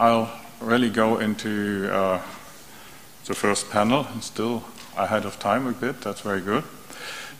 I'll really go into uh, the first panel, I'm still ahead of time a bit, that's very good.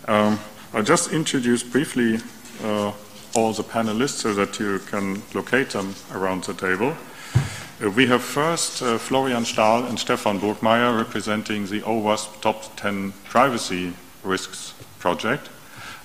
Um, I'll just introduce briefly uh, all the panelists so that you can locate them around the table. Uh, we have first uh, Florian Stahl and Stefan Burgmair representing the OWASP Top 10 Privacy Risks Project,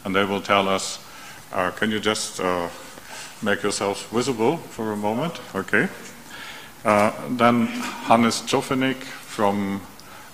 and they will tell us, uh, can you just uh, make yourselves visible for a moment? Okay. Uh, then Hannes Tschofenig from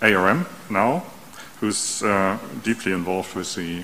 ARM now, who's uh, deeply involved with the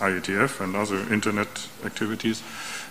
IETF and other internet activities.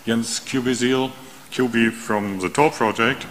Jens Kubieziel, QB from the Tor project,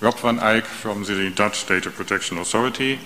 Rob van Eijk from the Dutch Data Protection Authority,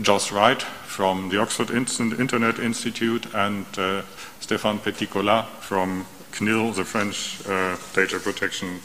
Joss Wright from the Oxford Internet Institute, and uh, Stéphane Petitcolas from CNIL, the French uh, Data Protection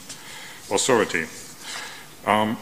Authority. Um,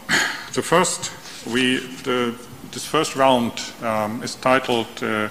the first, we, the, this first round um, is titled uh,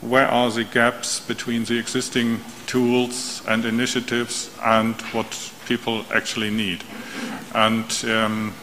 where are the gaps between the existing tools and initiatives and what people actually need. And um,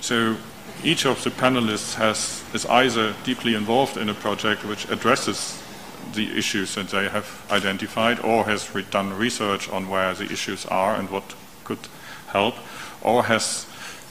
so each of the panelists has, is either deeply involved in a project which addresses the issues that they have identified or has re done research on where the issues are and what could help or has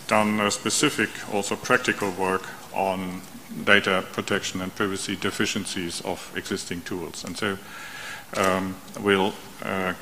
done specific also practical work on data protection and privacy deficiencies of existing tools. And so um, we'll uh,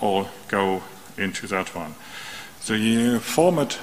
all go into that one. The format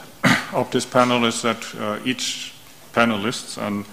of this panel is that uh, each panelist, and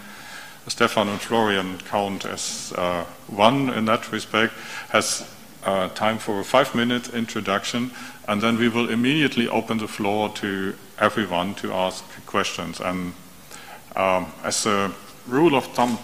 Stefan and Florian count as uh, one in that respect, has uh, time for a five-minute introduction, and then we will immediately open the floor to everyone to ask questions. And um, as a rule of thumb,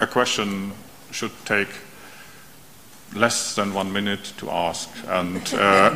a question should take less than one minute to ask. And uh,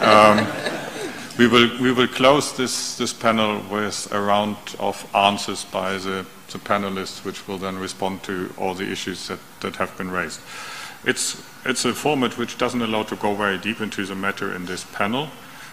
um, we, will, we will close this, this panel with a round of answers by the, the panelists, which will then respond to all the issues that, that have been raised. It's, it's a format which doesn't allow to go very deep into the matter in this panel,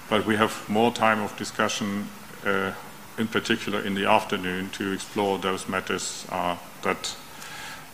but we have more time of discussion uh, in particular in the afternoon, to explore those matters uh, that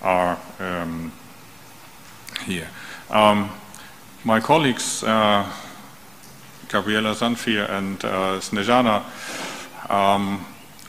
are um, here. Um, my colleagues, uh, Gabriela Zanfir and uh, Snejana, um,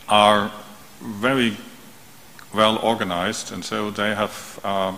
are very well organized, and so they have uh,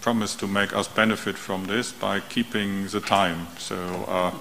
promised to make us benefit from this by keeping the time. So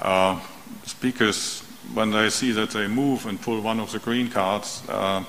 uh, speakers when they see that they move and pull one of the green cards, uh,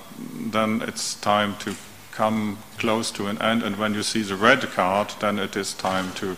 then it's time to come close to an end. And when you see the red card, then it is time to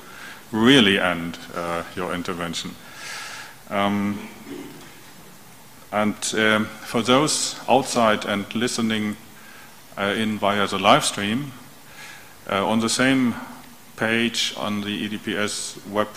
really end uh, your intervention. Um, and um, for those outside and listening uh, in via the live stream, on the same page on the EDPS web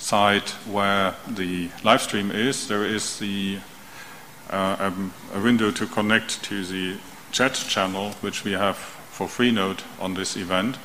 site where the live stream is, there is the uh, um, a window to connect to the chat channel, which we have for Freenode on this event.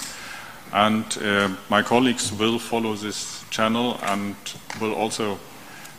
And uh, my colleagues will follow this channel and will also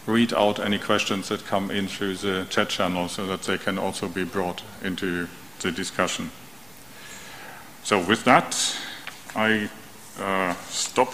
read out any questions that come in through the chat channel so that they can also be brought into the discussion. So with that, I uh, stop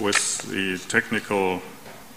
with the technical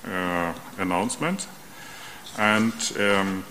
uh, announcement. And um,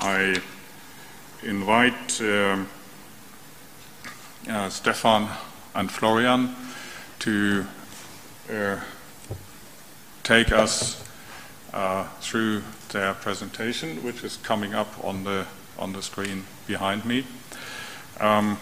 I invite um, uh, Stefan and Florian to uh, take us uh, through their presentation, which is coming up on the on the screen behind me. Um,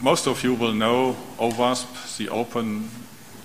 most of you will know OWASP, the Open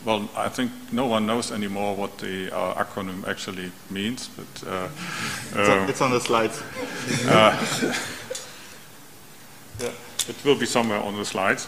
well, I think no one knows anymore what the uh, acronym actually means, but uh, it's, on, it's, on, the slides. Uh, yeah, it will be somewhere on the slides,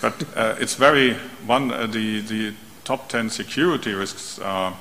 but uh, it's very one uh, the the top ten security risks uh,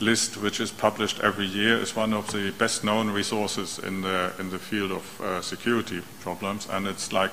list, which is published every year, is one of the best known resources in the in the field of security problems, and it's like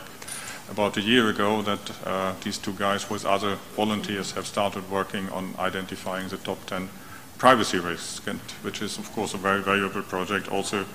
about a year ago that uh, these two guys with other volunteers have started working on identifying the top 10 privacy risks, and which is of course a very valuable project also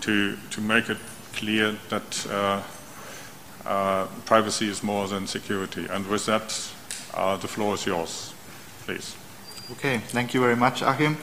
to, to make it clear that uh, uh, privacy is more than security. And with that, uh, the floor is yours, please. Okay, thank you very much, Achim.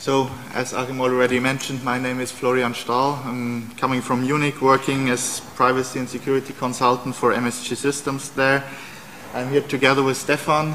So, as Achim already mentioned, my name is Florian Stahl. I'm coming from Munich, working as privacy and security consultant for MSG Systems there. I'm here together with Stefan,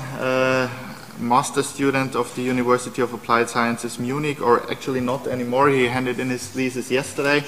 master student of the University of Applied Sciences Munich, or actually not anymore. He handed in his thesis yesterday.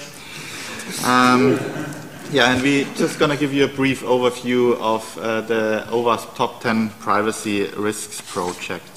Um, yeah, and we're just going to give you a brief overview of uh, the OWASP Top 10 Privacy Risks Project.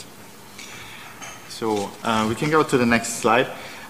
So uh, we can go to the next slide.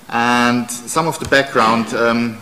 And some of the background, um,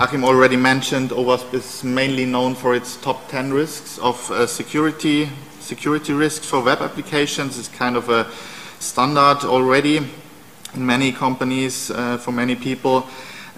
Achim already mentioned, OWASP is mainly known for its top 10 risks of uh, security, security risks for web applications. It's kind of a standard already in many companies, uh, for many people.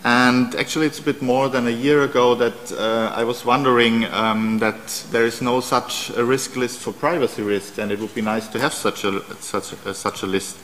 And actually, it's a bit more than a year ago that uh, I was wondering um, that there is no such a risk list for privacy risks, and it would be nice to have such a such a, such a list.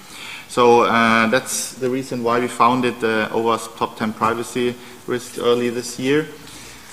So uh, that's the reason why we founded the OWASP Top 10 Privacy Risks early this year.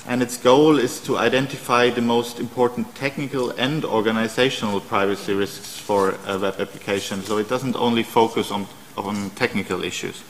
And its goal is to identify the most important technical and organizational privacy risks for a web application. So it doesn't only focus on, on technical issues.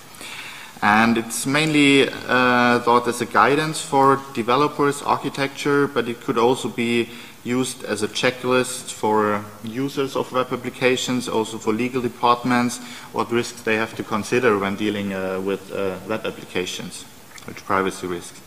And it's mainly uh, thought as a guidance for developers, architecture, but it could also be used as a checklist for users of web applications, also for legal departments, what risks they have to consider when dealing uh, with uh, web applications, which privacy risks.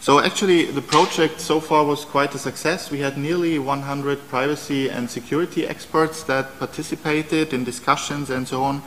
So actually the project so far was quite a success. We had nearly 100 privacy and security experts that participated in discussions and so on.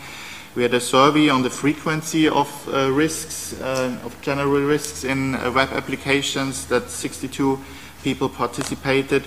We had a survey on the frequency of uh, risks, uh, of general risks in uh, web applications that 62 people participated.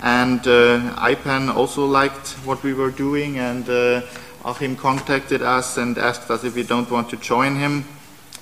And uh, IPEN also liked what we were doing and uh, Achim contacted us and asked us if we don't want to join him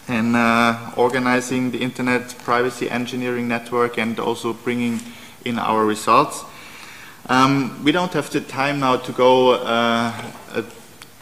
in uh, organizing the Internet Privacy Engineering Network and also bringing in our results. Um, we don't have the time now to go uh,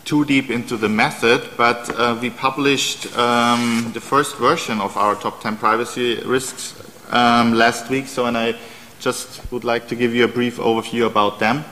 too deep into the method, but uh, we published um, the first version of our top 10 privacy risks um, last week, so and I just would like to give you a brief overview about them.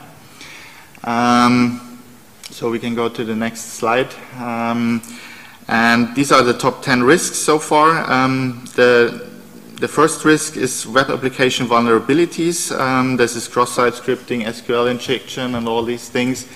Um, so we can go to the next slide. Um, and these are the top 10 risks so far. Um, the the first risk is web application vulnerabilities. Um, this is cross-site scripting, SQL injection, and all these things.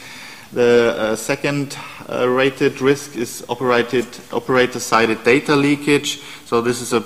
The uh, second uh, rated risk is operator-sided data leakage. So this is a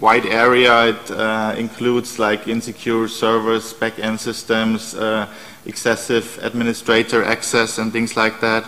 wide area. It uh, includes like insecure servers, back-end systems, uh, excessive administrator access, and things like that.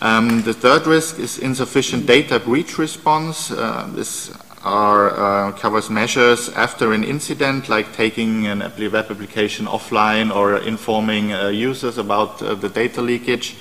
Um, the third risk is insufficient data breach response. Uh, this are, uh, covers measures after an incident, like taking an web application offline or informing uh, users about uh, the data leakage.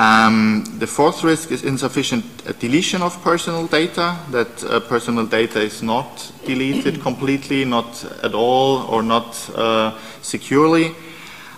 Um, the fourth risk is insufficient uh, deletion of personal data, that uh, personal data is not deleted completely, not at all, or not uh, securely.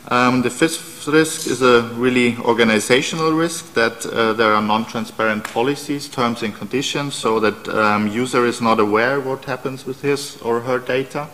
Um, the fifth risk is a really organizational risk that uh, there are non-transparent policies, terms and conditions, so that um, user is not aware what happens with his or her data.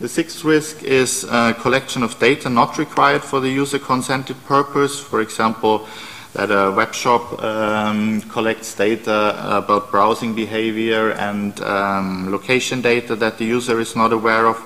The sixth risk is uh, collection of data not required for the user consented purpose. For example, that a web shop um, collects data about browsing behavior and um, location data that the user is not aware of.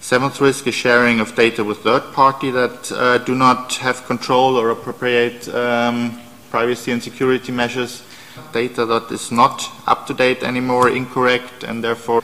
Seventh risk is sharing of data with third party that uh, do not have control or appropriate um, privacy and security measures. Data that is not up to date anymore, incorrect, and therefore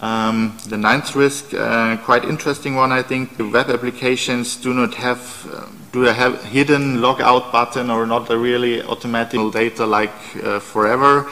um, the ninth risk, uh, quite interesting one, I think. The web applications do not have uh, do have hidden logout button or not a really automatic data like uh, forever.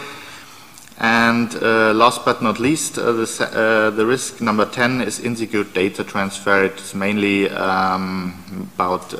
And uh, last but not least, uh, the, uh, the, risk number 10 is insecure data transfer. It's mainly um, about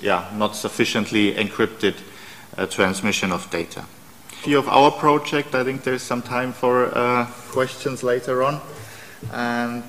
yeah, not sufficiently encrypted transmission of data. View of our project, I think there's some time for uh, questions later on. And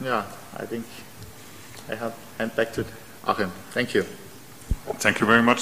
yeah, I think I have hand back to Achim. Thank you. Thank you very much,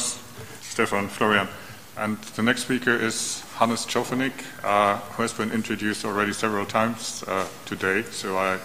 Stefan, Florian. And the next speaker is Hannes Tschofenig, uh, who has been introduced already several times uh, today. So I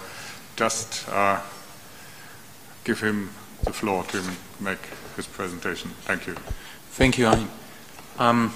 just uh, give him the floor to make his presentation. Thank you. Thank you, Ayn. Um,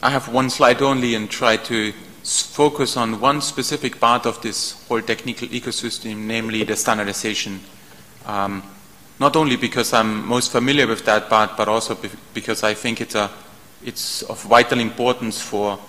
I have one slide only and try to focus on one specific part of this whole technical ecosystem, namely the standardization. Um, not only because I'm most familiar with that part, but also because I think it's, a, it's of vital importance for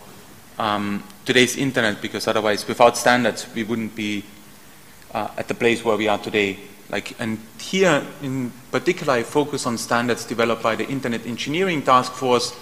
um, today's internet, because otherwise, without standards, we wouldn't be uh, at the place where we are today. Like, and here, in particular, I focus on standards developed by the Internet Engineering Task Force,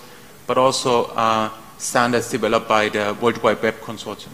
but also uh, standards developed by the World Wide Web Consortium.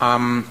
Um,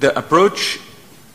the approach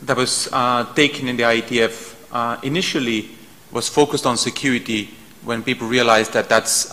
that was uh, taken in the IETF uh, initially was focused on security when people realized that that's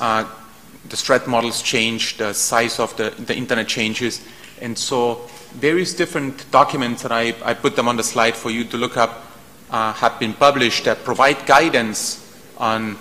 the threat models change, the size of the, the internet changes, and so various different documents that I, I put them on the slide for you to look up uh, have been published that provide guidance on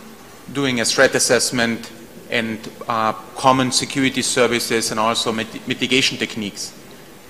doing a threat assessment and uh, common security services and also mit mitigation techniques.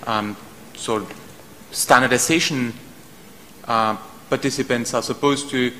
Um, so standardization uh, participants are supposed to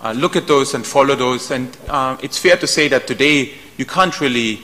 uh, look at those and follow those. And uh, it's fair to say that today you can't really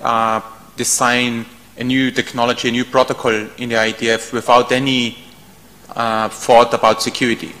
uh, design a new technology, a new protocol in the IETF without any uh, thought about security.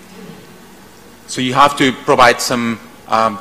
So you have to provide some um,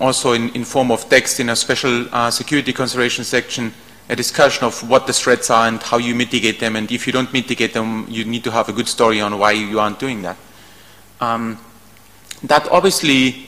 also in, in, form of text in a special uh, security consideration section, a discussion of what the threats are and how you mitigate them. And if you don't mitigate them, you need to have a good story on why you aren't doing that. Um, that obviously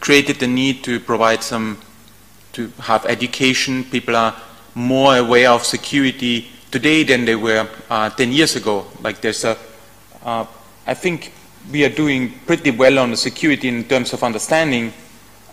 created the need to provide some, to have education. People are more aware of security today than they were uh, 10 years ago. Like there's a, uh, I think we are doing pretty well on the security in terms of understanding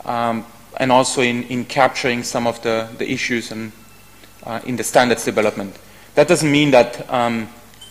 um, and also in, in capturing some of the, the issues and uh, in the standards development. That doesn't mean that um,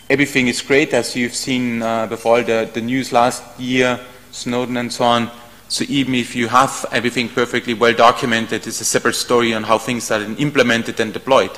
everything is great, as you've seen uh, before the, the news last year, Snowden and so on. So even if you have everything perfectly well documented, it's a separate story on how things are implemented and deployed.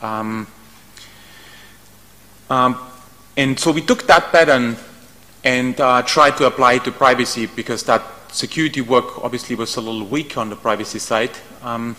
Um, um, and so we took that pattern and uh, tried to apply it to privacy because that security work obviously was a little weak on the privacy side. Um,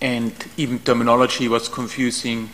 and even terminology was confusing,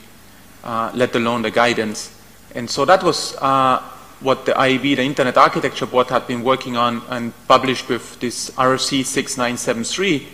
uh, let alone the guidance. And so that was uh, what the IAB, the Internet Architecture Board, had been working on and published with this RFC 6973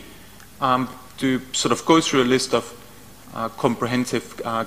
um, to sort of go through a list of uh, comprehensive uh,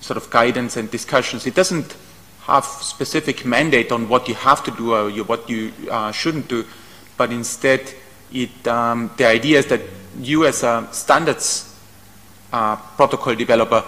sort of guidance and discussions. It doesn't have specific mandate on what you have to do or what you uh, shouldn't do, but instead it, um, the idea is that you as a standards uh, protocol developer,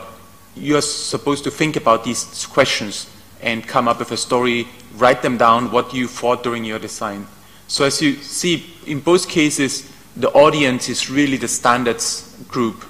you're supposed to think about these questions and come up with a story, write them down, what you thought during your design. So as you see, in both cases, the audience is really the standards group,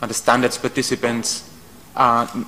and the standards participants. Uh,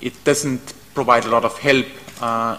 it doesn't provide a lot of help uh,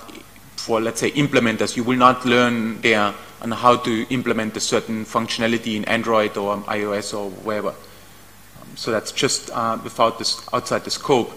for, let's say, implementers. You will not learn there on how to implement a certain functionality in Android or iOS or wherever. Um, so that's just uh, without this, outside the scope.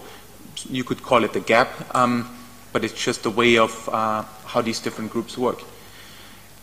You could call it a gap, um, but it's just a way of uh, how these different groups work.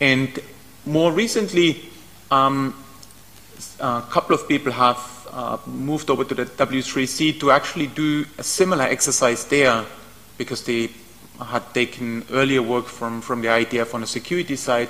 And more recently, um, a couple of people have uh, moved over to the W3C to actually do a similar exercise there because they had taken earlier work from, from the IETF on the security side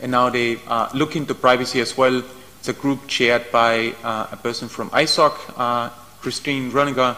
and now they uh, look into privacy as well. It's a group chaired by uh, a person from ISOC, uh, Christine Runnegar,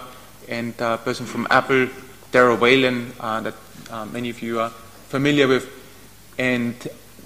and a person from Apple, Tara Whalen, that many of you are familiar with. And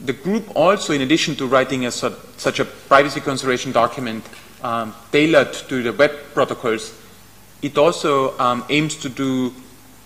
the group also, in addition to writing a, such a privacy consideration document um, tailored to the web protocols, it also um, aims to do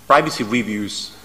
privacy reviews.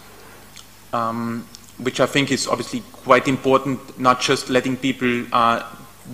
Um, which I think is obviously quite important, not just letting people uh,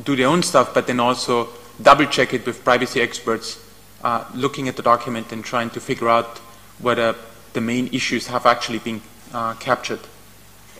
do their own stuff, but then also double check it with privacy experts, uh, looking at the document and trying to figure out whether the main issues have actually been uh, captured.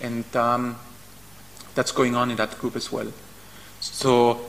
And um, that's going on in that group as well. So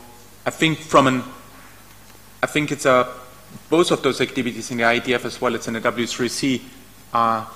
I think from an, I think it's a, both of those activities in the IETF as well as in the W3C are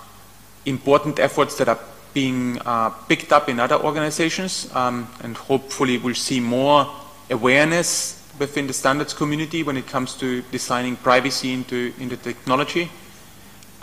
important efforts that are being uh, picked up in other organizations um, and hopefully we'll see more awareness within the standards community when it comes to designing privacy into, into technology.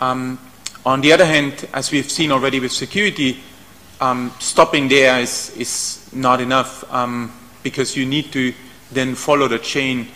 Um, on the other hand, as we've seen already with security, um, stopping there is, is not enough um, because you need to then follow the chain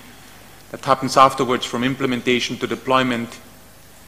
that happens afterwards from implementation to deployment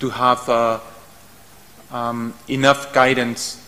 to have uh, um, enough guidance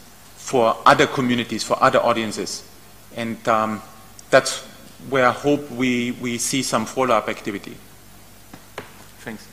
for other communities, for other audiences. And um, that's where I hope we, we see some follow-up activity. Thanks.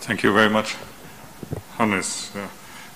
Thank you very much, Hannes. Yeah.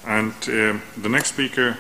And um, the next speaker,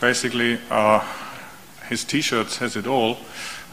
basically, uh, his T-shirt says it all.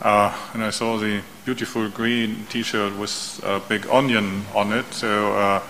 Uh, and I saw the beautiful green T-shirt with a big onion on it. So uh,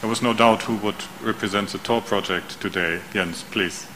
there was no doubt who would represent the Tor project today. Jens, please.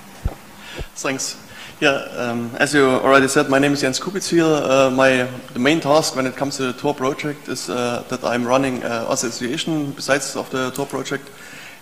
Thanks. Yeah, um, as you already said, my name is Jens Kubieziel. Uh, my the main task when it comes to the Tor project is uh, that I'm running an association besides of the Tor project.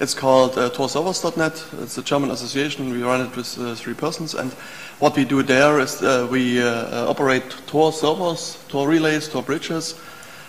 It's called uh, TorServers.net. It's a German association. We run it with uh, three persons, and what we do there is uh, we uh, operate Tor servers, Tor relays, Tor bridges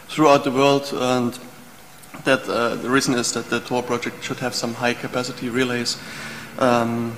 throughout the world, and that the reason is that the Tor project should have some high capacity relays. Um,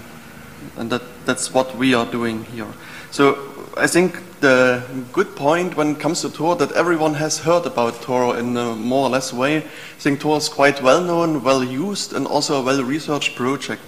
and that, that's what we are doing here. So I think the good point when it comes to Tor that everyone has heard about Tor in a more or less way. I think Tor is quite well known, well used, and also a well researched project.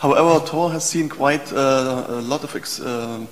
However, Tor has seen quite uh, a lot of uh,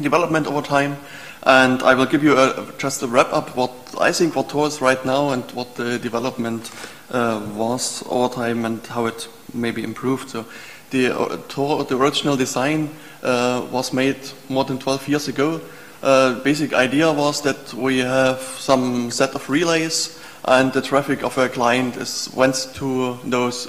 development over time, and I will give you a, just a wrap up what I think what Tor is right now and what the development uh, was over time and how it maybe improved. So the, uh, the original design uh, was made more than 12 years ago. Uh, basic idea was that we have some set of relays and the traffic of a client is went to those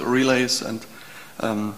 relays and um,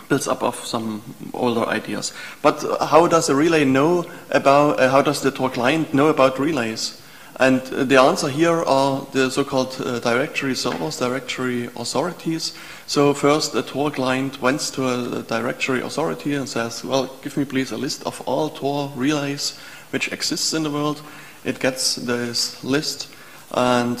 builds up of some older ideas. But how does a relay know about, how does the Tor client know about relays? And the answer here are the so-called uh, directory servers, directory authorities. So first a Tor client went to a directory authority and says, well, give me please a list of all Tor relays which exists in the world. It gets this list and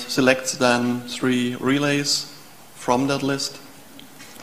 selects then three relays from that list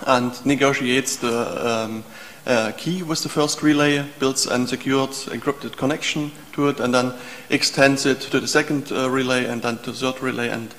and negotiates the um, uh, key with the first relay, builds a secured encrypted connection to it, and then extends it to the second uh, relay and then to the third relay, and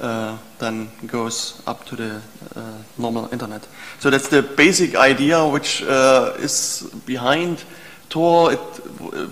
uh, then goes up to the uh, normal internet. So that's the basic idea which uh, is behind Tor. It,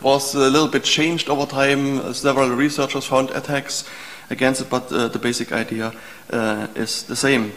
was a little bit changed over time. Several researchers found attacks against it, but uh, the basic idea is the same.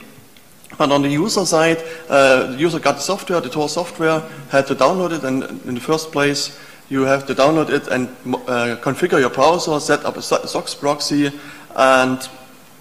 But on the user side, uh, the user got the software, the Tor software, had to download it, and in the first place, you have to download it and uh, configure your browser, set up a SOCKS proxy, and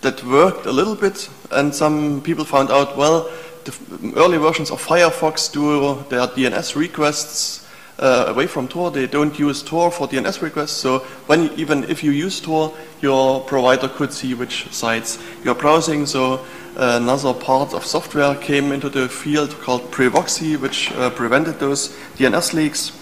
that worked a little bit. And some people found out, well, the early versions of Firefox do their DNS requests uh, away from Tor. They don't use Tor for DNS requests. So when even if you use Tor, your provider could see which sites you're browsing. So another part of software came into the field called Privoxy, which uh, prevented those DNS leaks.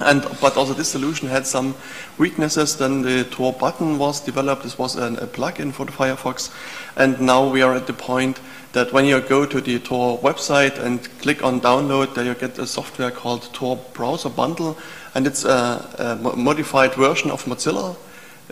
And, but also this solution had some weaknesses. Then the Tor button was developed. This was an, a plugin for the Firefox. And now we are at the point that when you go to the Tor website and click on download, there you get a software called Tor Browser Bundle. And it's a, a modified version of Mozilla.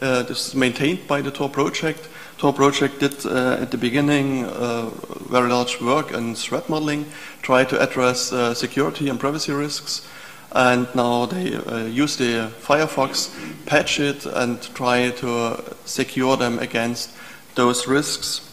Uh, this is maintained by the Tor project. Tor project did uh, at the beginning uh, very large work in threat modeling, try to address uh, security and privacy risks, and now they uh, use the Firefox, patch it, and try to secure them against those risks,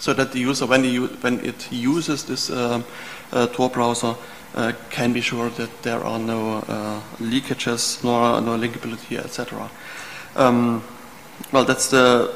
so that the user, when, the, when it uses this uh, uh, Tor browser, can be sure that there are no leakages, nor no linkability, etc. Um, well, that's the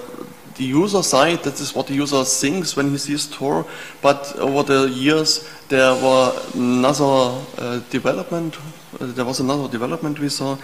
the user side, that is what the user thinks when he sees Tor, but over the years there were another uh, development, uh, there was another development we saw.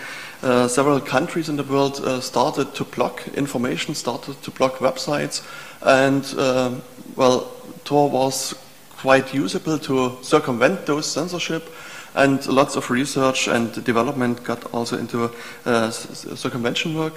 Uh, several countries in the world uh, started to block information, started to block websites, and uh, well, Tor was quite usable to circumvent those censorship and lots of research and development got also into uh, circumvention work.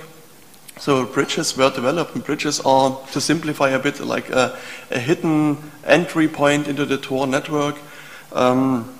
So bridges were developed, and bridges are, to simplify a bit, like a, a hidden entry point into the Tor network. Um,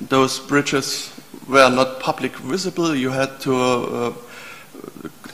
those bridges were not public visible. You had to uh,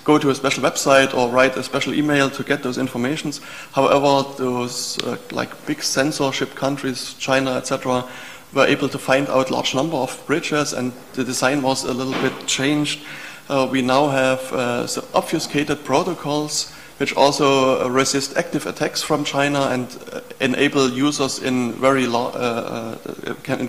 go to a special website or write a special email to get those informations. However, those uh, like big censorship countries, China, etc., were able to find out large number of bridges, and the design was a little bit changed uh, we now have uh, obfuscated protocols which also uh, resist active attacks from China and uh, enable users in very in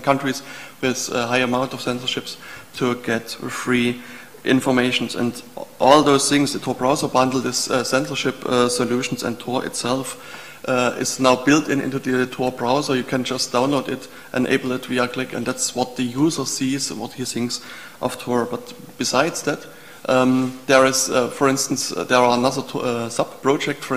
countries with a high amount of censorships to get free informations and all those things. The Tor browser bundle is censorship solutions and Tor itself uh, is now built in into the Tor browser. You can just download it, enable it via click, and that's what the user sees, what he thinks of Tor. But besides that, um, there is, uh, for instance, uh, there are another uh, sub-project, for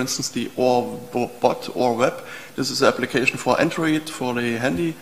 instance, the OR bot or web. This is an application for Android, for the handy,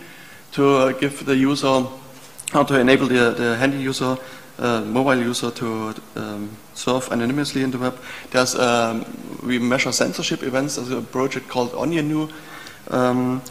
to uh, give the user, how to enable the, the handy user uh, mobile user to um, surf anonymously in the web. There's um, we measure censorship events. There's a project called OnionNew. Um,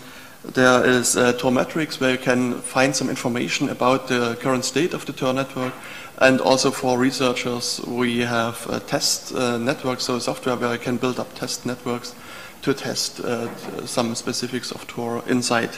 there is uh, Tor metrics where you can find some information about the current state of the Tor network. And also for researchers, we have a test uh, so software where you can build up test networks to test uh, some specifics of Tor inside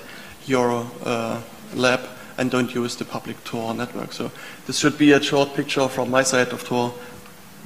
your uh, lab and don't use the public Tor network. So this should be a short picture from my side of Tor.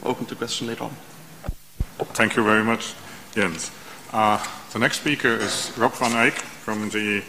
Open to question later on. Thank you very much, Jens. Uh, the next speaker is Rob van Eijk from the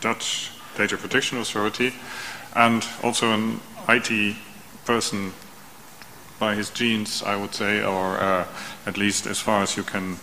Dutch Data Protection Authority and also an IT person by his genes, I would say, or uh, at least as far as you can,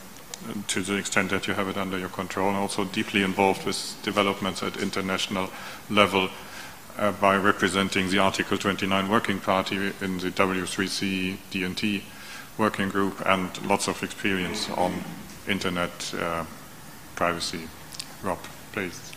to the extent that you have it under your control, and also deeply involved with developments at international level uh, by representing the Article 29 Working Party in the W3C DNT working group and lots of experience on internet uh, privacy. Rob, please.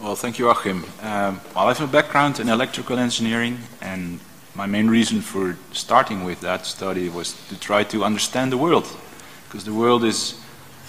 Well, thank you, Achim. Um, well, I have a background in electrical engineering, and my main reason for starting with that study was to try to understand the world, because the world is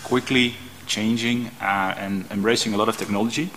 quickly changing uh, and embracing a lot of technology.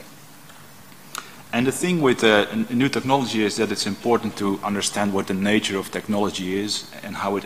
And the thing with uh, new technology is that it's important to understand what the nature of technology is and how it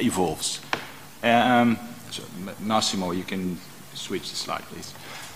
evolves. Um, so Massimo, you can switch the slide, please.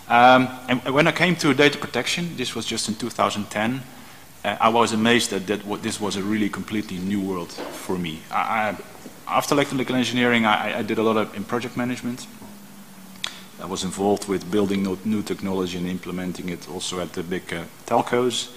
Um, and when I came to data protection, this was just in 2010, uh, I was amazed that, that what, this was a really completely new world for me. I, I, after electrical engineering, I, I did a lot of in project management. I was involved with building new technology and implementing it also at the big uh, telcos.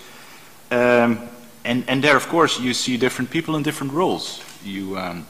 Um, and, and there, of course, you see different people in different roles. You, um,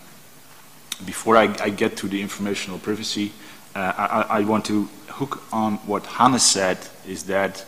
before I, I, get to the informational privacy, uh, I, I, want to hook on what Hannes said, is that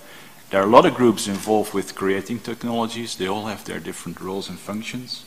there are a lot of groups involved with creating technologies. They all have their different roles and functions.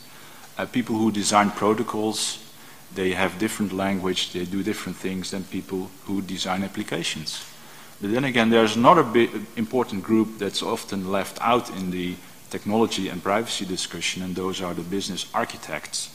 Uh, people who design protocols, they have different language, they do different things than people who design applications. But then again, there's another important group that's often left out in the technology and privacy discussion, and those are the business architects.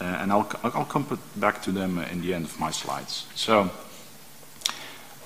Uh, and I'll, I'll come back to them in the end of my slides. So,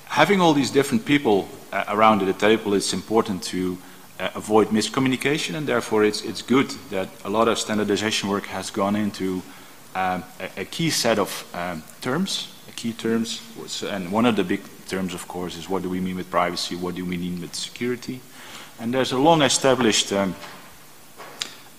having all these different people uh, around the table, it's important to uh, avoid miscommunication, and therefore it's, it's good that a lot of standardization work has gone into um, a, a, key set of um, terms, key terms, and one of the big terms, of course, is what do we mean with privacy, what do we mean with security. And there's a long established um,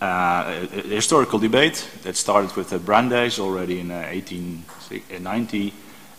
uh, historical debate that started with Brandeis already in uh, 1890,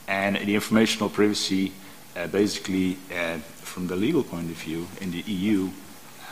and the informational privacy uh, basically, uh, from the legal point of view, in the EU,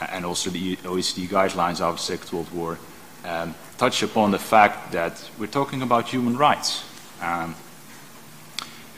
uh, and also the OECD guidelines after the Second World War, um, touch upon the fact that we're talking about human rights. Um,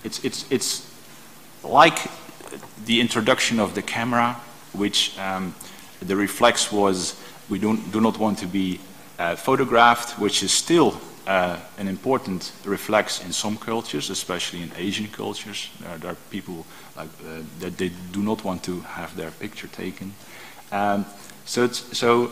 it's, it's, it's like the introduction of the camera, which um, the reflex was we don't, do not want to be uh, photographed, which is still uh, an important reflex in some cultures, especially in Asian cultures. There, there are people like, uh, that they do not want to have their picture taken. Um, so, so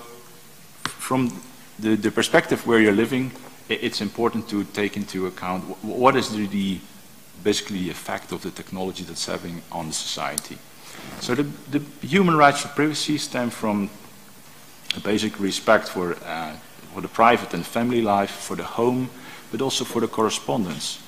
from the, the, perspective where you're living, it's important to take into account what is the, the, basically the effect of the technology that's having on society. So the, the human rights for privacy stem from a basic respect for uh, for the private and family life, for the home, but also for the correspondence.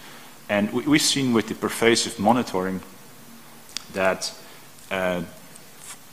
And we, have seen with the pervasive monitoring that uh,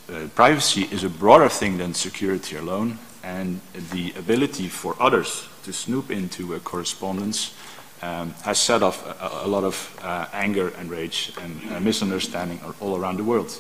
uh, privacy is a broader thing than security alone, and the ability for others to snoop into a correspondence um, has set off a, a lot of uh, anger and rage and uh, misunderstanding all around the world.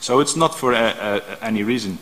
So it's not for uh, uh, any reason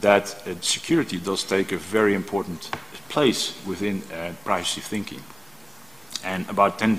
that security does take a very important place within uh, privacy thinking. And about 10,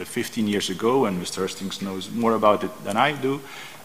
uh, 15 years ago, and Mr. Hastings knows more about it than I do,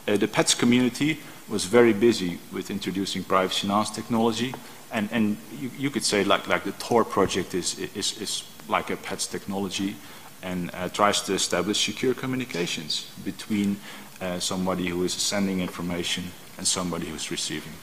uh, the pets community was very busy with introducing privacy enhanced technology. And, and you, you, could say like, like the Tor project is, is, is like a pets technology and uh, tries to establish secure communications between uh, somebody who is sending information and somebody who's receiving.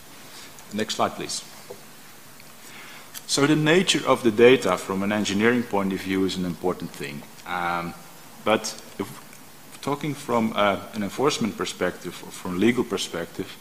Next slide, please. So the nature of the data from an engineering point of view is an important thing. Um, but if talking from uh, an enforcement perspective or from legal perspective,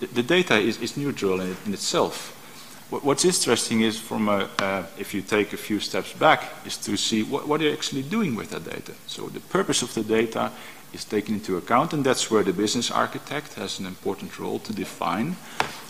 the, the data is, is neutral in, in itself. What, what's interesting is from a, uh, if you take a few steps back, is to see what, what you're actually doing with that data. So the purpose of the data is taken into account, and that's where the business architect has an important role to define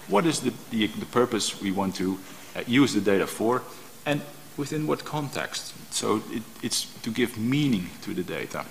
what is the, the, the purpose we want to uh, use the data for, and within what context. So it, it's to give meaning to the data.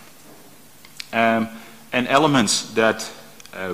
Um, and elements that, uh,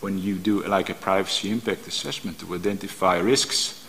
when you do like a privacy impact assessment to identify risks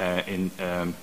in um,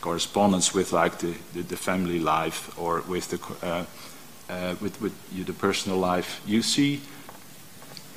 correspondence with like the, the, the, family life or with the, uh, uh with, with you, the personal life, you see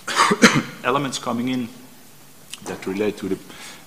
elements coming in that relate to the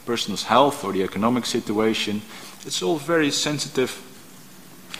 person's health or the economic situation. It's all very sensitive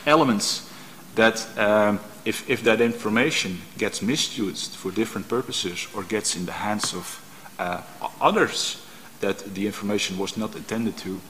elements that um, if, if that information gets misused for different purposes or gets in the hands of uh, others that the information was not intended to,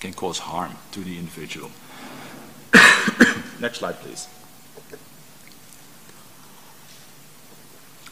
can cause harm to the individual. Next slide, please.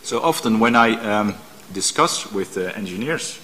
So often when I um, discuss with uh, engineers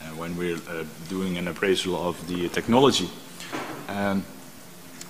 uh, when we're uh, doing an appraisal of the technology. Um,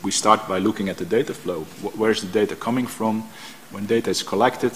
we start by looking at the data flow. Where is the data coming from? When data is collected,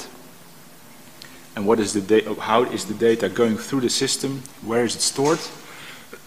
and what is the? How is the data going through the system? Where is it stored?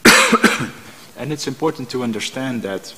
and it's important to understand that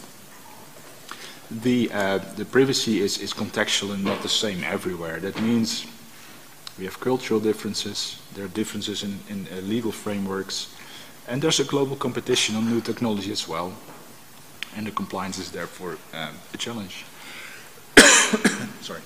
the uh, the privacy is is contextual and not the same everywhere. That means we have cultural differences. There are differences in, in uh, legal frameworks. And there's a global competition on new technology as well. And the compliance is therefore um, a challenge. Sorry.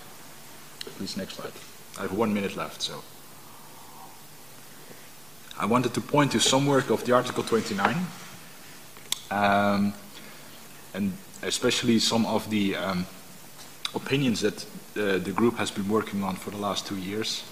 Please, next slide. I have one minute left, so. I wanted to point to some work of the Article 29, um, and especially some of the um, opinions that uh, the group has been working on for the last two years.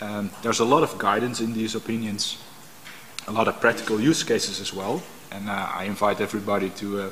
Um, there's a lot of guidance in these opinions, a lot of practical use cases as well. And uh, I invite everybody to, uh,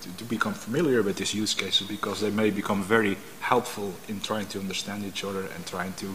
to, to, become familiar with these use cases because they may become very helpful in trying to understand each other and trying to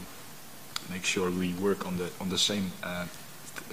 make sure we work on the, on the same uh,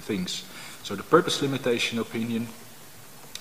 things. So the purpose limitation opinion,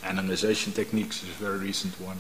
anonymization techniques is a very recent one.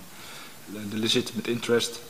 The legitimate interest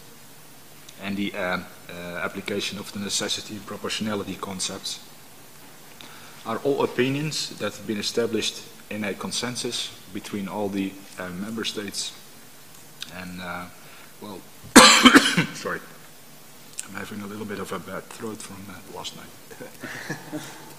and the uh, uh, application of the necessity and proportionality concepts are all opinions that have been established in a consensus between all the uh, member states. And, uh, well, sorry, I'm having a little bit of a bad throat from uh, last night.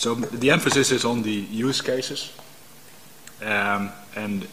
so the emphasis is on the use cases. Um, and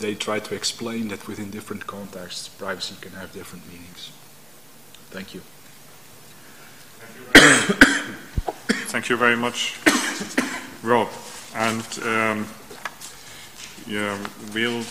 they try to explain that within different contexts, privacy can have different meanings. Thank you. Thank you very much, Rob. And um, yeah, we'll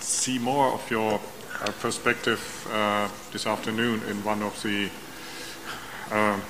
see more of your uh, perspective uh, this afternoon in one of the uh,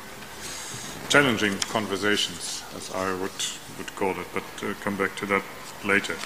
challenging conversations, as I would, would call it, but uh, come back to that later.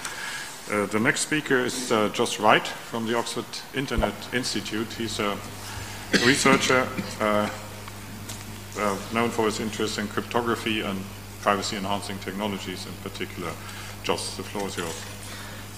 Uh, the next speaker is uh, Joss Wright from the Oxford Internet Institute. He's a researcher uh, uh, known for his interest in cryptography and privacy-enhancing technologies in particular. Joss, the floor is yours.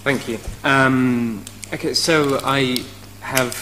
Thank you. Um, okay, so I have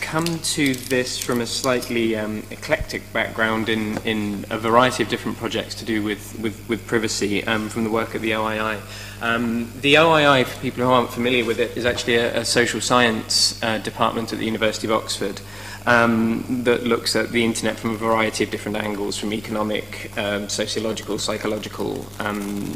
come to this from a slightly um, eclectic background in, in a variety of different projects to do with, with, with privacy um, from the work at the OII. Um, the OII, for people who aren't familiar with it, is actually a, a social science uh, department at the University of Oxford um, that looks at the internet from a variety of different angles, from economic, um, sociological, psychological, um,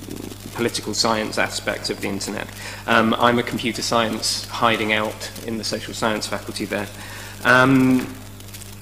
political science aspects of the internet. Um, I'm a computer science hiding out in the social science faculty there. Um,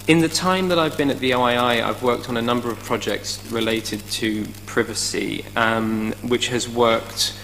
in the time that I've been at the OII, I've worked on a number of projects related to privacy, um, which has worked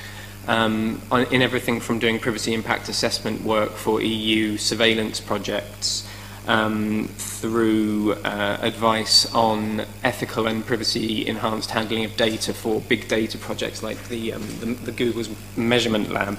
um, on, in everything from doing privacy impact assessment work for EU surveillance projects um, through uh, advice on ethical and privacy enhanced handling of data for big data projects like the, um, the, the Google's measurement lab.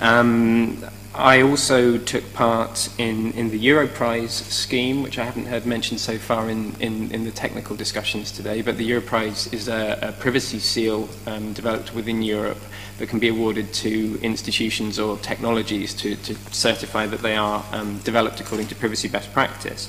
Um, I also took part in, in the Europrize scheme, which I haven't heard mentioned so far in, in, in the technical discussions today, but the Europrize is a, a privacy seal um, developed within Europe that can be awarded to institutions or technologies to, to certify that they are um, developed according to privacy best practice.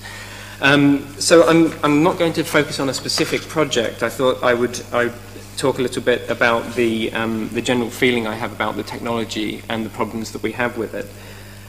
Um, so I'm, I'm not going to focus on a specific project. I thought I would, I talk a little bit about the, um, the general feeling I have about the technology and the problems that we have with it.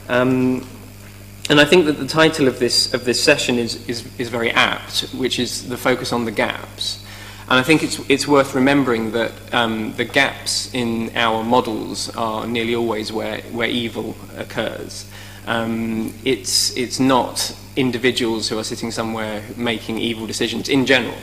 Um, and I think that the title of this, of this session is, is, is very apt, which is the focus on the gaps. And I think it's, it's worth remembering that um, the gaps in our models are nearly always where, where evil occurs. Um, it's, it's not individuals who are sitting somewhere making evil decisions in general.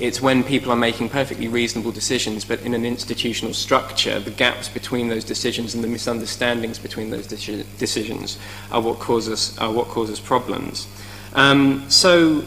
It's when people are making perfectly reasonable decisions, but in an institutional structure, the gaps between those decisions and the misunderstandings between those de decisions are what causes, are what causes problems. Um, so,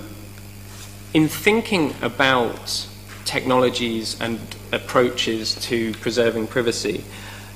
in thinking about technologies and approaches to preserving privacy.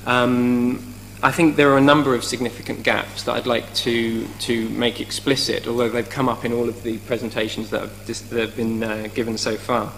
Um, I think there are a number of significant gaps that I'd like to, to make explicit, although they've come up in all of the presentations that have, that have been uh, given so far.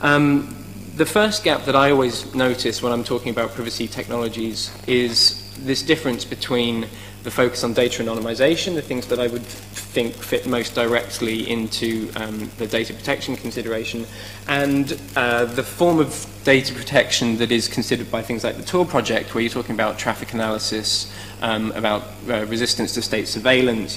Um, the first gap that I always notice when I'm talking about privacy technologies is this difference between the focus on data anonymization, the things that I would think fit most directly into um, the data protection consideration, and uh, the form of data protection that is considered by things like the Tor project, where you're talking about traffic analysis, um, about uh, resistance to state surveillance,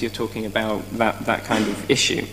you're talking about that, that kind of issue.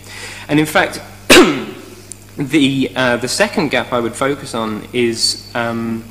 And in fact, the, uh, the second gap I would focus on is um,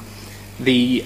the,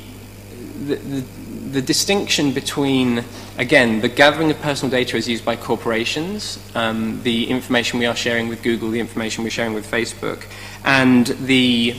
the, the, the distinction between Again, the gathering of personal data is used by corporations, um, the information we are sharing with Google, the information we're sharing with Facebook, and the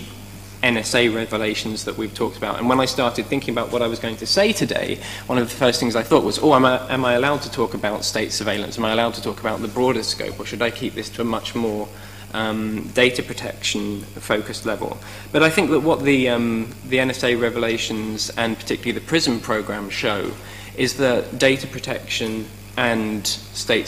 NSA revelations that we've talked about. And when I started thinking about what I was going to say today, one of the first things I thought was, oh, am I, am I allowed to talk about state surveillance? Am I allowed to talk about the broader scope, or should I keep this to a much more um, data protection focused level. But I think that what the, um, the NSA revelations and particularly the PRISM program show is that data protection and state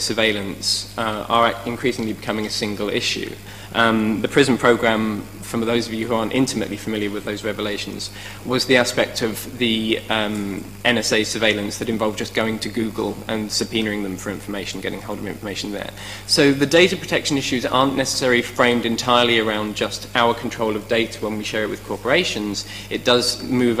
surveillance uh, are increasingly becoming a single issue. Um, the PRISM program, for those of you who aren't intimately familiar with those revelations, was the aspect of the um, NSA surveillance that involved just going to Google and subpoenaing them for information, getting hold of information there. So the data protection issues aren't necessarily framed entirely around just our control of data when we share it with corporations. It does move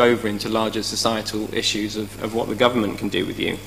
over into larger societal issues of, of what the government can do with you.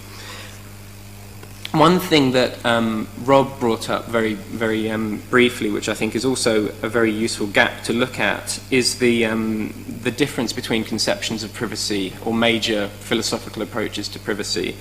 One thing that um, Rob brought up very, very um, briefly, which I think is also a very useful gap to look at, is the, um, the difference between conceptions of privacy or major philosophical approaches to privacy.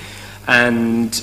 And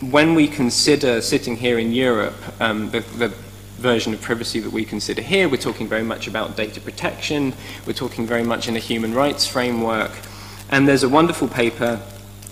when we consider sitting here in Europe, um, the, the version of privacy that we consider here, we're talking very much about data protection, we're talking very much in a human rights framework, and there's a wonderful paper,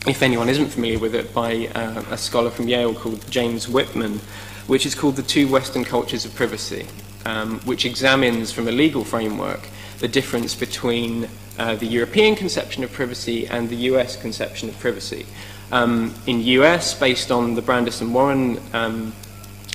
if anyone isn't familiar with it, by uh, a scholar from Yale called James Whitman, which is called The Two Western Cultures of Privacy, um, which examines from a legal framework the difference between uh, the European conception of privacy and the US conception of privacy. Um, in US, based on the Brandeis and Warren um,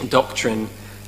doctrine,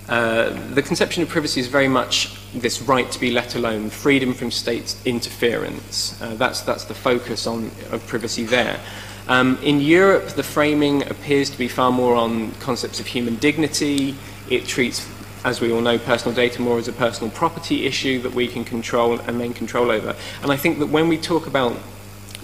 uh, the conception of privacy is very much this right to be let alone, freedom from state interference. Uh, that's, that's the focus on, of privacy there. Um, in Europe, the framing appears to be far more on concepts of human dignity. It treats, as we all know, personal data more as a personal property issue that we can control and main control over. And I think that when we talk about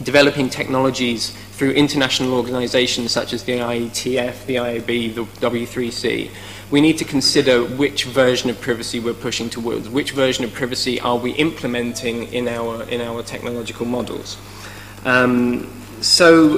developing technologies through international organizations such as the IETF, the IAB, the W3C, we need to consider which version of privacy we're pushing towards, which version of privacy are we implementing in our, in our technological models. Um, so,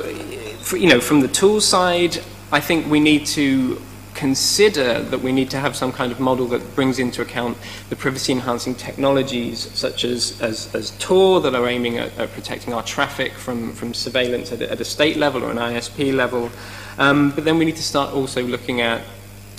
for, you know, from the tool side, I think we need to consider that we need to have some kind of model that brings into account the privacy enhancing technologies such as, as, as Tor that are aiming at, at protecting our traffic from, from surveillance at a, at a state level or an ISP level. Um, but then we need to start also looking at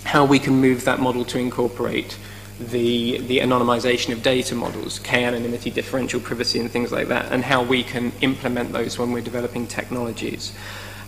how we can move that model to incorporate the, the anonymization of data models, k-anonymity, differential privacy, and things like that, and how we can implement those when we're developing technologies.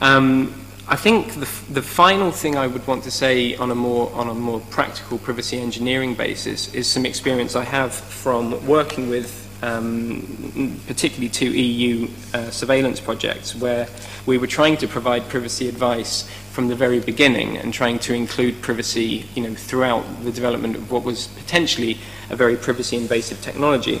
Um, I think the, the final thing I would want to say on a more on a more practical privacy engineering basis is some experience I have from working with um, particularly two EU uh, surveillance projects where we were trying to provide privacy advice from the very beginning and trying to include privacy you know, throughout the development of what was potentially a very privacy invasive technology.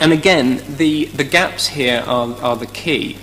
And again, the, the gaps here are, are the key.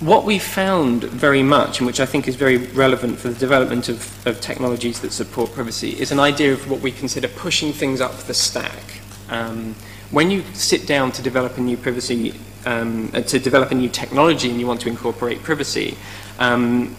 What we found very much, and which I think is very relevant for the development of, of technologies that support privacy, is an idea of what we consider pushing things up the stack. Um, when you sit down to develop a new privacy, um, uh, to develop a new technology and you want to incorporate privacy, um,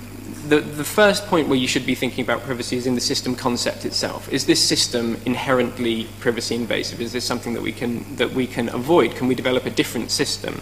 the, the first point where you should be thinking about privacy is in the system concept itself. Is this system inherently privacy invasive? Is this something that we can, that we can avoid? Can we develop a different system?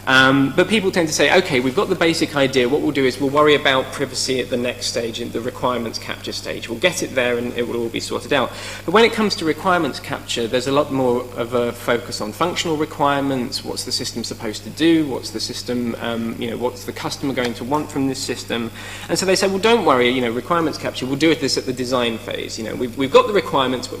Um, but people tend to say, okay, we've got the basic idea. What we'll do is we'll worry about privacy at the next stage, in the requirements capture stage. We'll get it there and it will all be sorted out. But when it comes to requirements capture, there's a lot more of a focus on functional requirements. What's the system supposed to do? What's the system, um, you know, what's the customer going to want from this system? And so they say, well, don't worry, you know, requirements capture, we'll do this at the design phase. You know, we've, we've got the requirements, but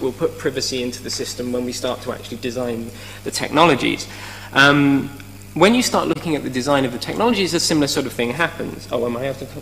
we'll put privacy into the system when we start to actually design the technologies. Um, when you start looking at the design of the technologies, a similar sort of thing happens. Oh, am I out of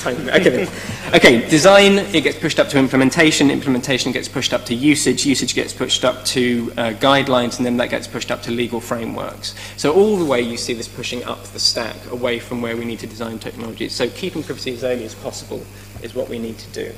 time? Okay, okay, design, it gets pushed up to implementation, implementation gets pushed up to usage, usage gets pushed up to uh, guidelines, and then that gets pushed up to legal frameworks. So all the way you see this pushing up the stack away from where we need to design technologies. So keeping privacy as early as possible is what we need to do.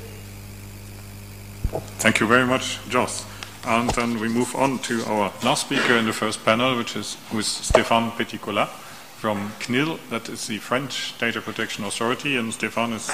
Thank you very much, Joss. And then we move on to our last speaker in the first panel, which is is Stéphane Petitcolas from CNIL, that is the French Data Protection Authority, and Stéphane is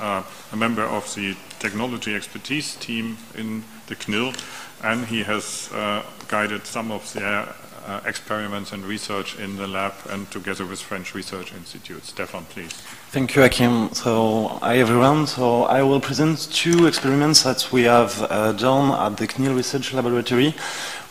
uh, a member of the technology expertise team in the CNIL, and he has uh, guided some of their uh, experiments and research in the lab and together with French research institutes. Stefan, please. Thank you, Achim. So, hi everyone. So, I will present two experiments that we have uh, done at the CNIL Research Laboratory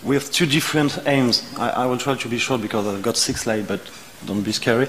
with two different aims. I, I, will try to be short because I've got six slides, but don't be scary.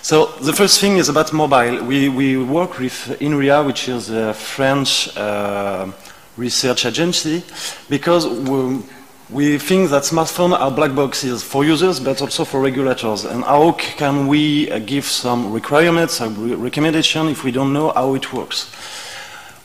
So, the first thing is about mobile. We, we work with INRIA, which is a French uh, research agency, because we think that smartphones are black boxes for users, but also for regulators. And how can we uh, give some requirements, a recommendation, if we don't know how it works?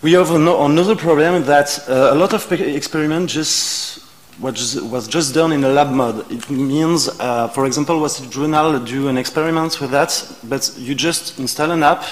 We have another problem that uh, a lot of experiments just was, was just done in a lab mode. It means, uh, for example, Wall Street Journal do an experiment with that, but you just install an app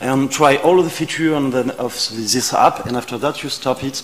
and try all the features of this app, and after that you stop it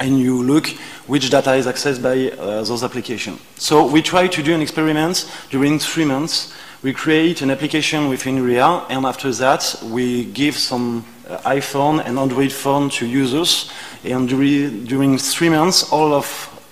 and you look which data is accessed by uh, those applications. So we try to do an experiment during three months We create an application with INRIA, and after that, we give some uh, iPhone and Android phone to users. And during, during three months, all of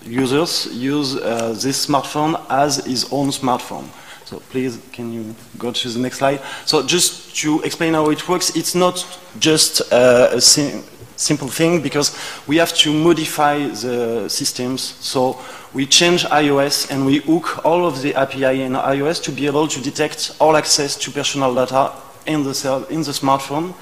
users use uh, this smartphone as his own smartphone. So please, can you go to the next slide? So just to explain how it works, it's not just uh, a sim simple thing because we have to modify the systems. So we change iOS and we hook all of the API in iOS to be able to detect all access to personal data in the, in the smartphone.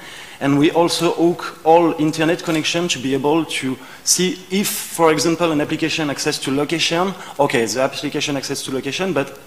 And we also hook all internet connection to be able to see if, for example, an application access to location, okay, the application access to location, but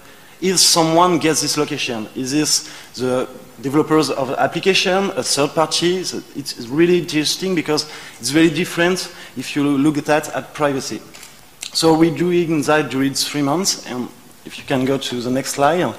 if someone gets this location, is this the developers of application, a third party? So it's really interesting because it's very different if you look at that at privacy. So we're doing that during three months, and if you can go to the next slide,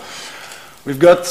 we've got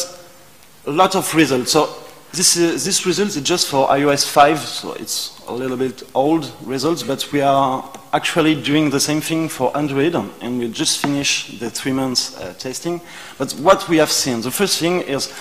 a lot of results. So this, uh, this result is just for iOS 5, so it's a little bit old results, but we are actually doing the same thing for Android, and we just finished the three months uh, testing. But what we have seen, the first thing is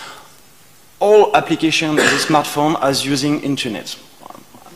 all applications of the smartphone as using internet.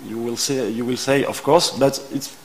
You will say, you will say, of course, but it's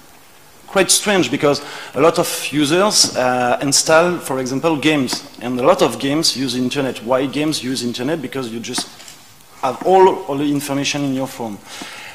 quite strange because a lot of users uh, install, for example, games, and a lot of games use internet. Why games use internet? Because you just have all, all the information in your phone.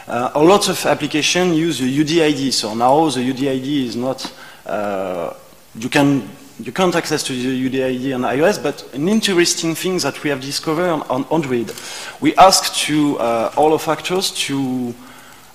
Uh, a lot of applications use the UDID, so now the UDID is not, uh, you, can, you can't access to the UDID on iOS, but an interesting thing that we have discovered on Android, we ask to uh, all of actors to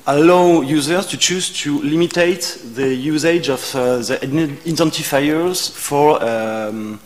allow users to choose to limitate the usage of uh, the identifiers for um,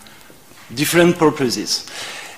different purposes.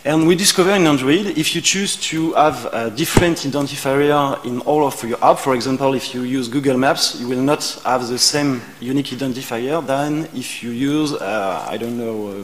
And we discover in Android, if you choose to have a different identifier in all of your apps, for example, if you use Google Maps, you will not have the same unique identifier than if you use, uh, I don't know, uh,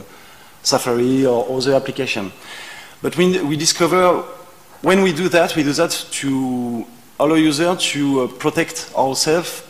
Safari or other application. But we, we discover, when we do that, we do that to allow users to uh, protect ourselves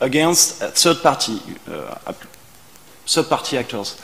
against third-party uh, third-party actors.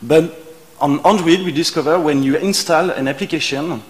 But on Android, we discover when you install an application,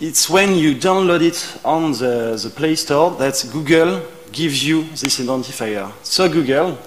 it's when you download it on the, the Play Store that Google gives you this identifier. So Google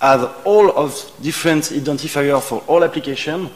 has all of different identifiers for all applications,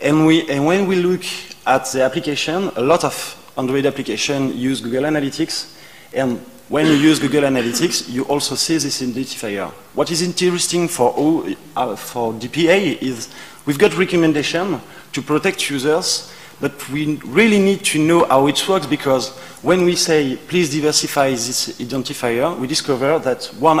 and, we, and when we look at the application, a lot of Android applications use Google Analytics, and when you use Google Analytics, you also see this identifier. What is interesting for, uh, for DPA is We've got recommendation to protect users, but we really need to know how it works because when we say, please diversify this identifier, we discover that one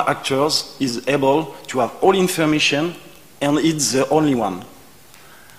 actor is able to have all information and it's the only one.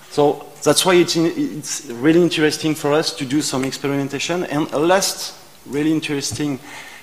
So that's why it's, in, it's really interesting for us to do some experimentation. And a last really interesting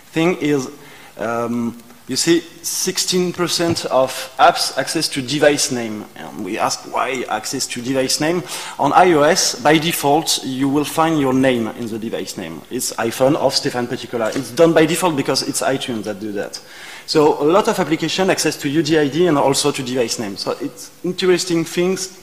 thing is um, you see 16% of apps access to device name. And we ask why access to device name. On iOS, by default, you will find your name in the device name. It's iPhone of Stefan Petitcolas. It's done by default because it's iTunes that do that. So a lot of application access to UDID and also to device name. So it's interesting things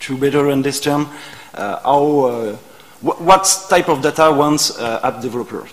to better understand uh, how, uh, what type of data wants uh, app developer.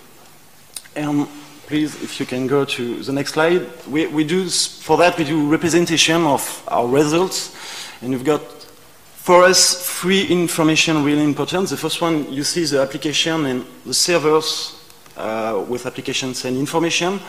And please, if you can go to the next slide. We, we do, for that, we do representation of our results. And you've got, for us, three information really important. The first one, you see the application and the servers uh, with applications and information.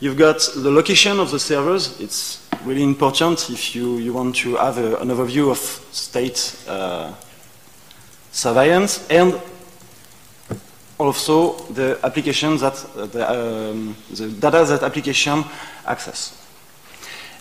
You've got the location of the servers. It's really important if you, you want to have a, an overview of state uh, surveillance. And also the application that uh, the, um, the data that application access.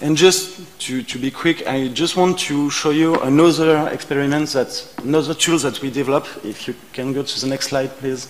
And just to, to be quick, I just want to show you another experiment that, another tool that we developed. If you can go to the next slide, please.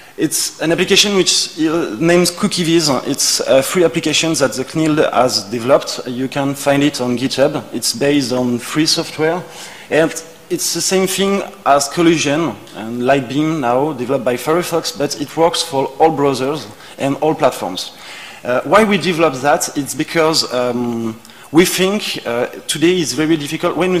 It's an application which names CookieViz. It's a free application that the CNIL has developed. You can find it on GitHub. It's based on free software. And it's the same thing as Collusion and Lightbeam now, developed by Firefox, but it works for all browsers and all platforms. Uh, why we developed that? It's because um, we think uh, today is very difficult when we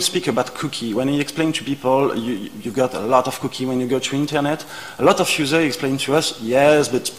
speak about cookie. When you explain to people, you, you got a lot of cookie when you go to internet. A lot of users explain to us, yes, but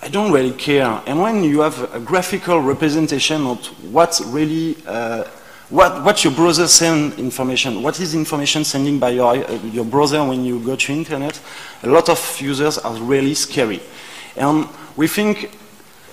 I don't really care. And when you have a graphical representation of what's really, uh, what, what your browser send information, what is information sending by your, your browser when you go to internet, a lot of users are really scary. And we think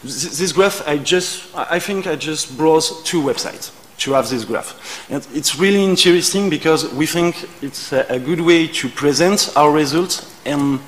this graph, I just, I think I just browse two websites to have this graph. And it's really interesting because we think it's a, a good way to present our results and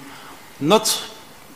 not,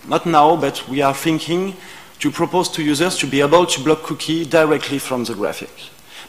not now, but we are thinking to propose to users to be able to block cookie directly from the graphic.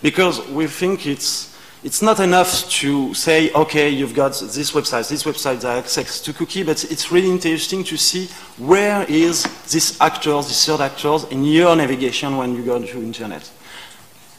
Because we think it's it's not enough to say, okay, you've got this website, this website that access to cookie, but it's really interesting to see where is this actors, this third actors in your navigation when you go to internet.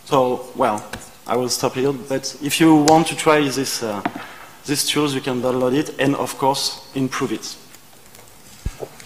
So, well, I will stop here, but if you want to try this, uh, these tools, you can download it and, of course, improve it.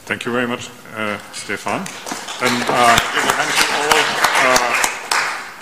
Thank you very much, uh, Stefan. And uh,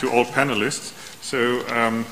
to all, uh, panelists. So, um,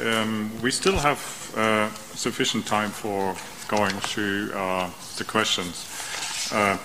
um, we still have uh, sufficient time for going through uh, the questions. Uh,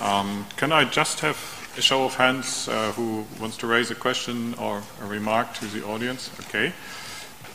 um, can I just have a show of hands uh, who wants to raise a question or a remark to the audience? Okay.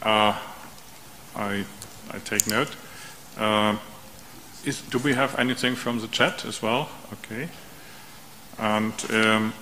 Uh, I, I take note. Uh, is, do we have anything from the chat as well? Okay. And um,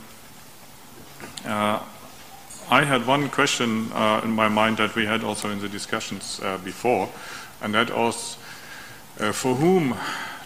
I had one question uh, in my mind that we had also in the discussions uh, before, and that was uh, for whom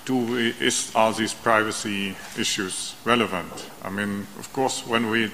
do we, is, are these privacy issues relevant? I mean, of course, when we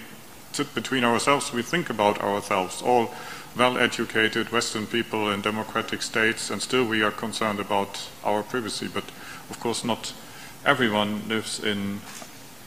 sit between ourselves, we think about ourselves, all well-educated Western people in democratic states, and still we are concerned about our privacy. But of course, not everyone lives in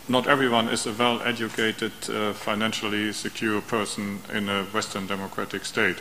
not everyone is a well-educated, uh, financially secure person in a Western democratic state.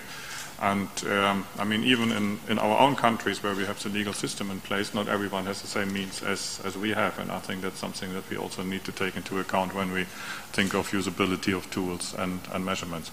And um, I mean, even in, in our own countries where we have the legal system in place, not everyone has the same means as, as we have. And I think that's something that we also need to take into account when we think of usability of tools and, and measurements.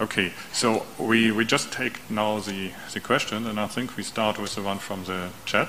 Okay, so we, we just take now the, the question, and I think we start with the one from the chat.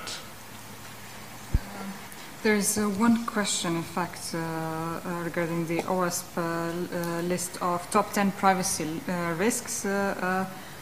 There is uh, one question, in fact, uh, uh, regarding the OWASP uh, uh, list of top 10 privacy risks.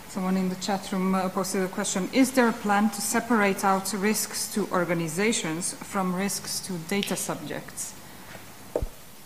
someone in the chat room posted a question, is there a plan to separate out risks to organizations from risks to data subjects?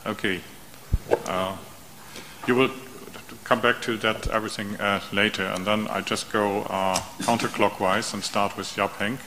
Okay. you will come back to that everything later, and then I just go counterclockwise and start with Jaap Henk.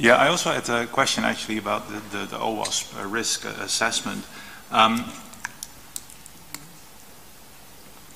Yeah, I also had a question actually about the, the, the OWASP risk assessment. Um,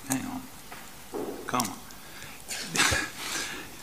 hang on, come on.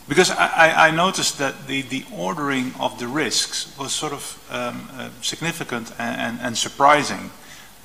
because I, I, noticed that the, the ordering of the risks was sort of um, uh, significant and, and, and surprising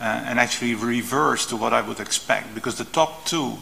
uh, and actually reversed to what I would expect because the top two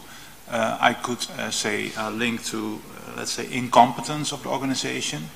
uh, I could uh, say link to, uh, let's say, incompetence of the organization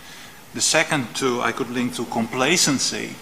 the second two I could link to complacency.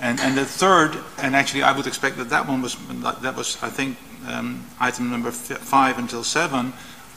And, and the third, and actually I would expect that that one was, that was I think, um, item number five until seven,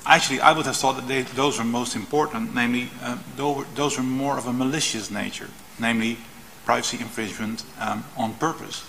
actually I would have thought that they, those were most important, namely uh, those, were more of a malicious nature, namely privacy infringement um, on purpose.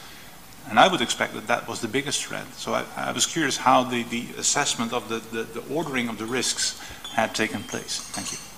And I would expect that that was the biggest threat. So I, I was curious how the, the assessment of the, the, the ordering of the risks had taken place. Thank you.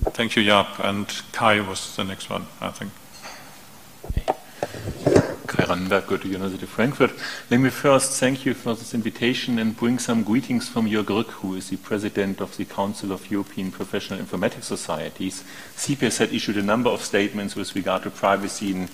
Thank you, Jaap. And Kai was the next one, I think. Kai Rannenberg, Goethe University Frankfurt. Let me first thank you for this invitation and bring some greetings from Jörg Rück, who is the president of the Council of European Professional Informatics Societies. CEPIS had issued a number of statements with regard to privacy in,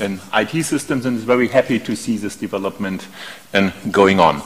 in IT systems and is very happy to see this development and going on.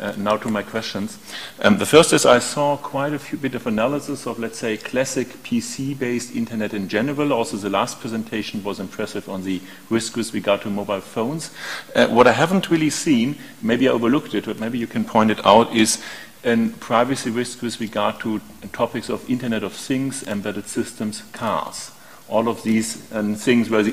Uh, now to my questions. Um, the first is I saw quite a few bit of analysis of, let's say, classic PC-based internet in general. Also, the last presentation was impressive on the risk with regard to mobile phones. Uh, what I haven't really seen, maybe I overlooked it, but maybe you can point it out, is a privacy risk with regard to topics of Internet of Things, embedded systems, cars. All of these um, things where the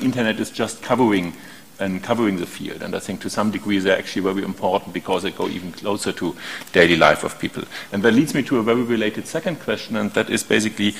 Internet is just covering and covering the field. And I think to some degree they're actually very important because they go even closer to daily life of people. And that leads me to a very related second question, and that is basically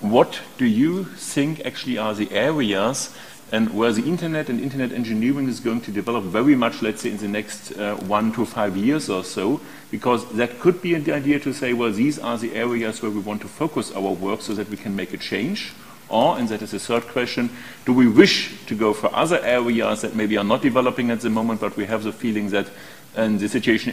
what do you think actually are the areas and where the internet and internet engineering is going to develop very much, let's say, in the next uh, one to five years or so, because that could be the idea to say, well, these are the areas where we want to focus our work so that we can make a change. Or, and that is the third question, do we wish to go for other areas that maybe are not developing at the moment, but we have the feeling that and the situation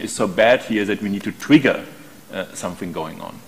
is so bad here that we need to trigger uh, something going on?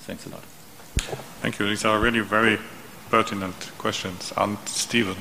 Thanks a lot. Thank you. These are really very pertinent questions. And Stephen.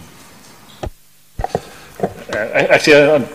Uh, actually, I'm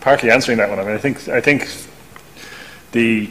partly answering that one. I mean, I think I think the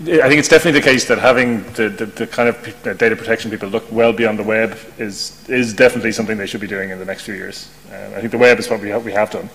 I think it's definitely the case that having the, the, the, kind of data protection people look well beyond the web is is definitely something they should be doing in the next few years. Um, I think the web is what we have, we have done.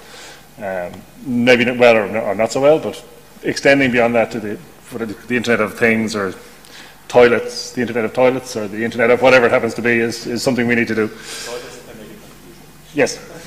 Um, maybe not well or, no, or, not so well, but extending beyond that to the, the, the Internet of Things or toilets, the Internet of Toilets or the Internet of whatever it happens to be is, is something we need to do. Yes.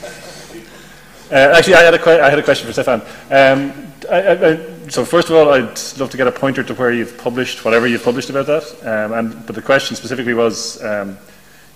Uh, actually, I had, a I had a question for Stefan. Um, I, I, so first of all, I'd love to get a pointer to where you've published whatever you've published about that. Um, and but the question specifically was, um,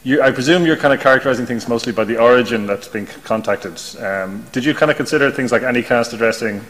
you, I presume you're kind of characterising things mostly by the origin that's being contacted. Um, did you kind of consider things like anycast addressing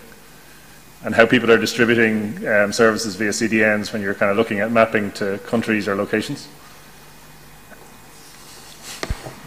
and how people are distributing um, services via CDNs when you're kind of looking at mapping to countries or locations?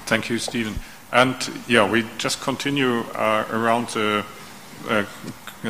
Thank you, Stephen. And yeah, we just continue uh, around the, uh,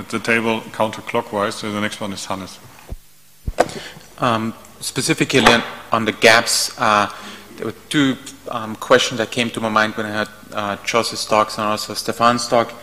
the table counterclockwise. So the next one is Hannes. Um, specifically on, on, the gaps, uh, there were two um, questions that came to my mind when I heard uh, Joss's talks and also Stefan's talk.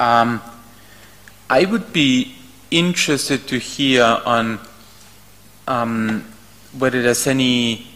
Um, I would be interested to hear on um, whether there's any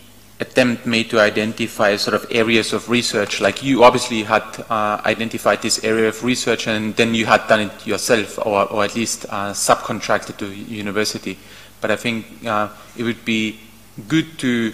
attempt made to identify sort of areas of research. Like you obviously had uh, identified this area of research and then you had done it yourself or, or at least uh, subcontracted to university. But I think uh, it would be good to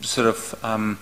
sort of um,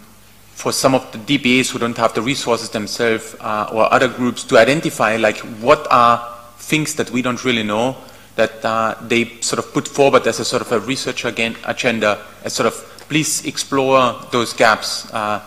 for some of the DPAs who don't have the resources themselves uh, or other groups to identify like what are things that we don't really know that uh, they sort of put forward as a sort of a research agenda, as sort of please explore those gaps. Uh,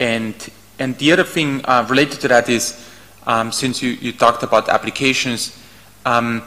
and and the other thing uh, related to that is, um, since you, you talked about applications, um,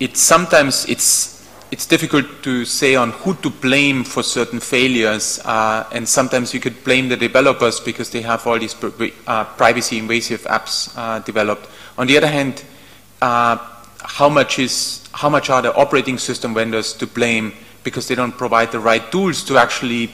it's sometimes it's it's difficult to say on who to blame for certain failures, uh, and sometimes you could blame the developers because they have all these uh, privacy invasive apps uh, developed. On the other hand, uh, how much is how much are the operating system vendors to blame because they don't provide the right tools to actually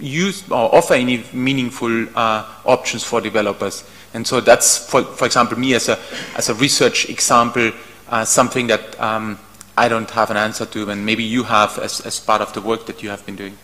use or offer any meaningful uh, options for developers. And so that's, for, for example, me as a, as a research example, uh, something that um, I don't have an answer to, and maybe you have as, as part of the work that you have been doing.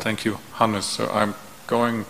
Thank you, Hannes. So I'm going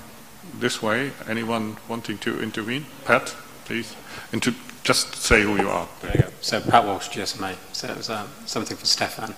this way. Anyone wanting to intervene? Pat, please. Into just say who you are. You. So Pat Walsh, GSMA. So it was uh, something for Stefan.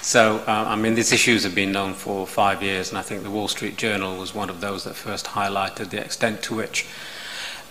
So, uh, I mean, these issues have been known for five years, and I think the Wall Street Journal was one of those that first highlighted the extent to which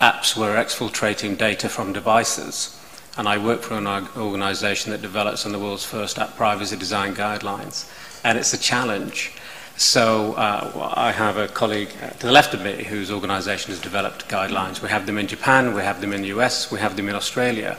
apps were exfiltrating data from devices. And I work for an organization that develops of the world's first app privacy design guidelines. And it's a challenge so uh, I have a colleague uh, to the left of me whose organization has developed guidelines. We have them in Japan, we have them in the US, we have them in Australia.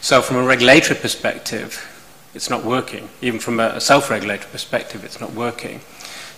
So from a regulatory perspective, it's not working. Even from a self-regulatory perspective, it's not working.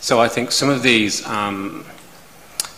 So I think some of these, um,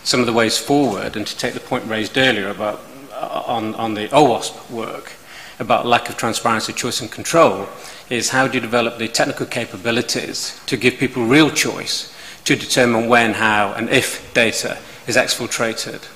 some of the ways forward, and to take the point raised earlier about uh, on, on the OWASP work, about lack of transparency, choice and control, is how do you develop the technical capabilities to give people real choice to determine when, how, and if data is exfiltrated.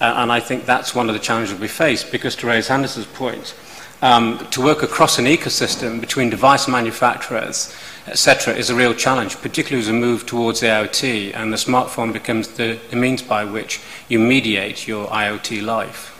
Uh, and I think that's one of the challenges we face, because to raise Hannes's point, um, to work across an ecosystem between device manufacturers, etc., is a real challenge, particularly as we move towards IoT and the smartphone becomes the, the means by which you mediate your IoT life.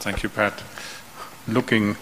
Thank you, Pat. Looking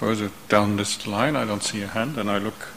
further down this line, I don't see a hand, and I look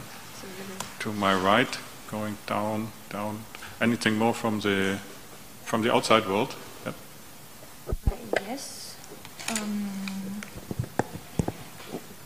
to my right, going down, down. Anything more from the from the outside world. Yep. Yes. Um,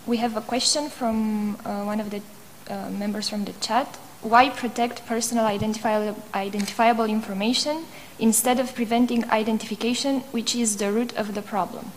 we have a question from uh, one of the uh, members from the chat. Why protect personal identifiable, identifiable information instead of preventing identification, which is the root of the problem?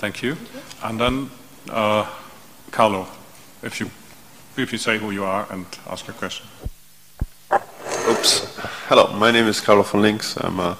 Thank you. And then, uh, Carlo, if you briefly say who you are and ask your question. Oops. Hello, my name is Carlo von Lynx. I'm a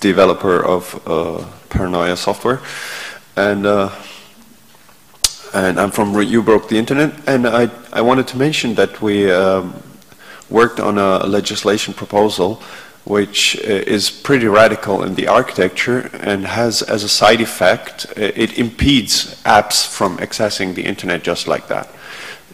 developer of uh, Paranoia software. And uh, and I'm from You Broke the Internet. And I, I wanted to mention that we um, worked on a legislation proposal which uh, is pretty radical in the architecture and has as a side effect, uh, it impedes apps from accessing the internet just like that.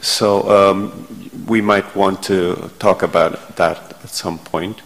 So um, we might want to talk about that at some point,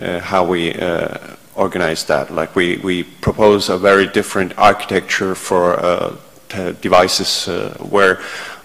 uh, how we uh, organize that. Like we, we propose a very different architecture for uh, devices uh, where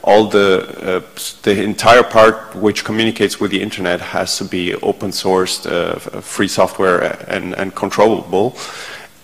all the, uh, the entire part which communicates with the internet has to be open sourced, uh, free software and, and controllable.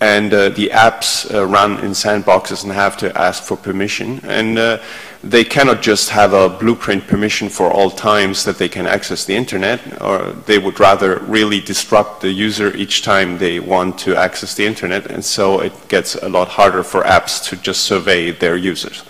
And uh, the apps uh, run in sandboxes and have to ask for permission. And uh, they cannot just have a blueprint permission for all times that they can access the internet, or they would rather really disrupt the user each time they want to access the internet. And so it gets a lot harder for apps to just survey their users.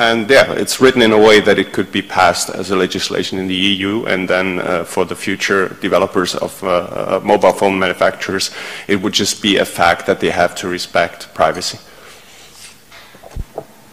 And yeah, it's written in a way that it could be passed as a legislation in the EU, and then uh, for the future developers of uh, uh, mobile phone manufacturers, it would just be a fact that they have to respect privacy.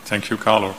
Thank you, Carlo.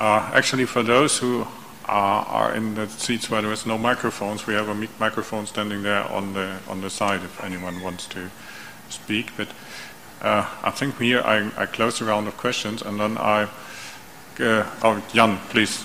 Uh, actually, for those who are, are, in the seats where there is no microphones, we have a microphone standing there on the on the side if anyone wants to speak. But uh, I think here I, I close the round of questions, and then I oh, Jan, please.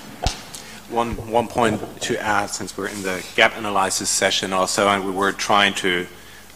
One, one point to add, since we're in the gap analysis session also, and we were trying to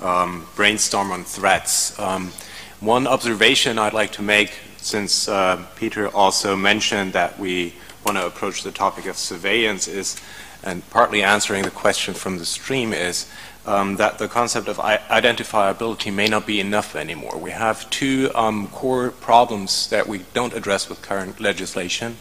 um, brainstorm on threats. Um, one observation I'd like to make, since uh, Peter also mentioned that we want to approach the topic of surveillance is, and partly answering the question from the stream is, um, that the concept of identifiability may not be enough anymore. We have two um, core problems that we don't address with current legislation.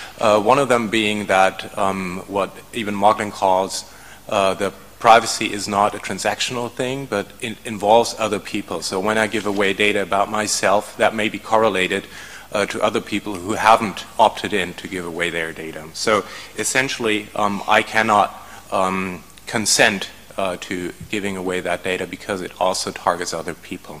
Uh, one of them being that um, what Eben Moglen calls uh, the privacy is not a transactional thing, but it involves other people. So when I give away data about myself, that may be correlated uh, to other people who haven't opted in to give away their data. So essentially, um, I cannot um, consent uh, to giving away that data because it also targets other people.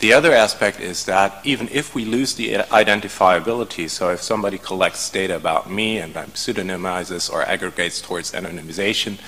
The other aspect is that even if we lose the identifiability, so if somebody collects data about me and I pseudonymizes or aggregates towards anonymization,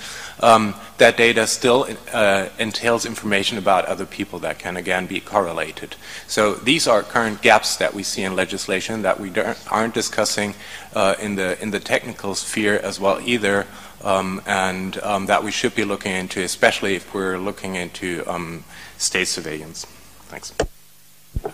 um, that data still uh, entails information about other people that can again be correlated. So these are current gaps that we see in legislation that we aren't discussing uh, in the in the technical sphere as well either um, and um, that we should be looking into, especially if we're looking into um, state surveillance. Thanks.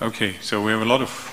Okay, so we have a lot of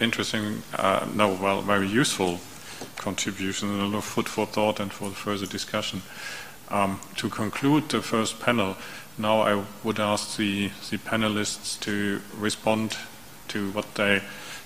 interesting, uh, no, well, very useful contributions and a lot of food for thought and for further discussion. Um, to conclude the first panel, now I would ask the, the panelists to respond to what they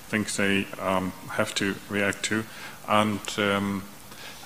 think they um, have to react to. And um,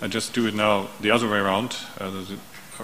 I just do it now the other way around, uh, the, uh,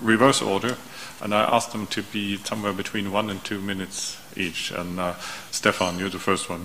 reverse order, and I ask them to be somewhere between one and two minutes each. And uh, Stefan, you're the first one.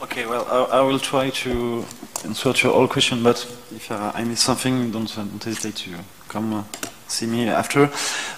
Okay, well, I, I, will try to answer to all questions, but if uh, I miss something, don't, don't hesitate to come uh, see me after.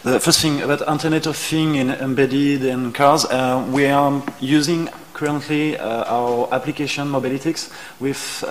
The first thing about Internet of Things in embedded in cars, uh, we are using currently our application Mobilitics with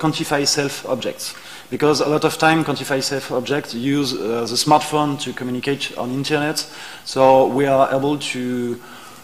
quantify self objects because a lot of time quantify self objects use uh, the smartphone to communicate on internet. So we are able to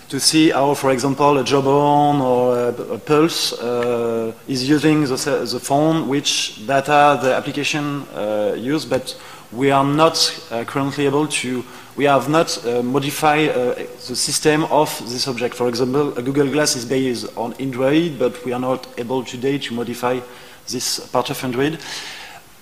to see how, for example, a Jawbone or a, a Pulse uh, is using the, the, phone, which data the application uh, use, but we are not uh, currently able to, we have not uh, modified uh, the system of this object. For example, a Google Glass is based on Android, but we are not able today to modify this part of Android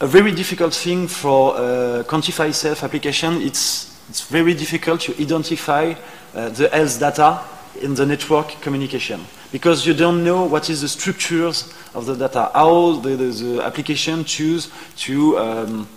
a very difficult thing for uh, quantify self application. It's it's very difficult to identify uh, the health data in the network communication because you don't know what is the structures of the data, how the, the, the application choose to um,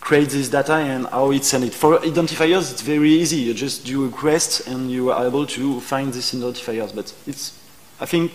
create this data and how it send it. For identifiers, it's very easy. You just do a request and you are able to find these identifiers. But it's, I think,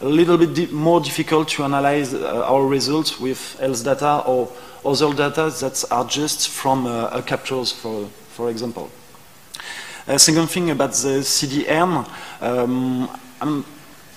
a little bit di more difficult to analyze uh, our results with health data or other data that are just from uh, captures, for, for example. Uh, second thing about the CDN, um,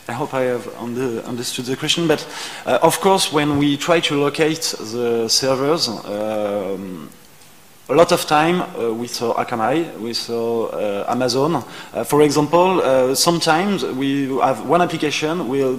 i hope I have under, understood the question, but uh, of course when we try to locate the servers, um, a lot of time uh, we saw Akamai, we saw uh, Amazon. Uh, for example, uh, sometimes we have one application will,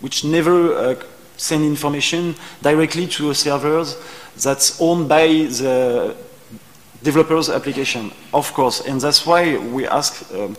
which never uh, send information directly to a servers that's owned by the developer's application, of course. And that's why we ask um,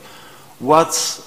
what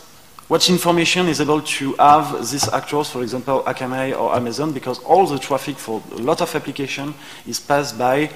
what information is able to have these actors, for example, Akamai or Amazon, because all the traffic for a lot of application is passed by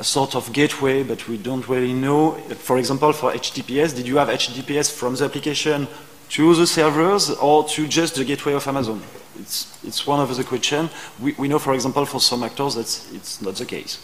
a sort of gateway, but we don't really know. For example, for HTTPS, did you have HTTPS from the application to the servers or to just the gateway of Amazon? It's, it's one of the questions. We, we know, for example, for some actors that it's not the case.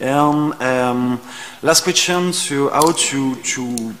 And um, last question how to, to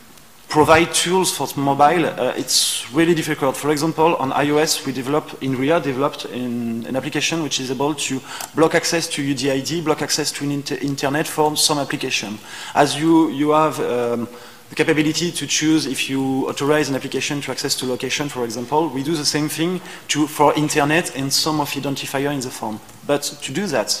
provide tools for mobile, uh, it's really difficult. For example, on iOS, we developed, INRIA developed in, an application which is able to block access to UDID, block access to inter internet for some application. As you, you have um, the capability to choose if you authorize an application to access to location, for example, we do the same thing to, for internet and some of identifier in the form. But to do that,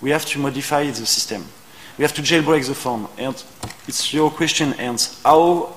we have to modify the system. We have to jailbreak the form. And it's your question, Ernst. How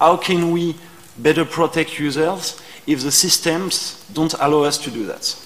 how can we better protect users if the systems don't allow us to do that?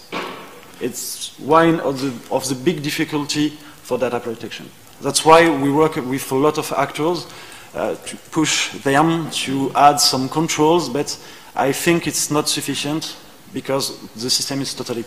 It's one of the, of the big difficulty for data protection. That's why we work with a lot of actors uh, to push them to add some controls, but I think it's not sufficient because the system is totally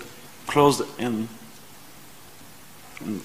closed and, and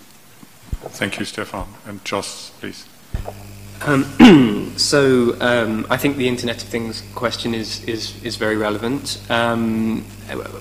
Thank you, Stefan. And Joss, please. Um, so um, I think the Internet of Things question is, is, is very relevant. Um,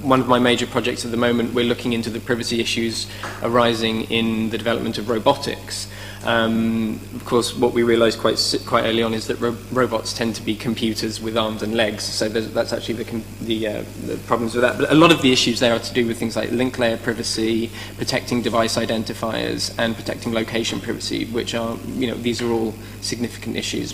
one of my major projects at the moment, we're looking into the privacy issues arising in the development of robotics. Um, of course, what we realised quite quite early on is that ro robots tend to be computers with arms and legs. So that's actually the, the, uh, the, problems with that. But a lot of the issues there are to do with things like link layer privacy, protecting device identifiers, and protecting location privacy, which are you know these are all significant issues.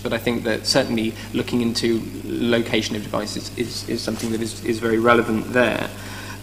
But I think that certainly looking into location of devices is, is something that is, is very relevant there.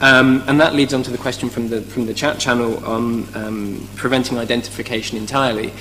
Um, and that leads on to the question from the, from the chat channel on um, preventing identification entirely.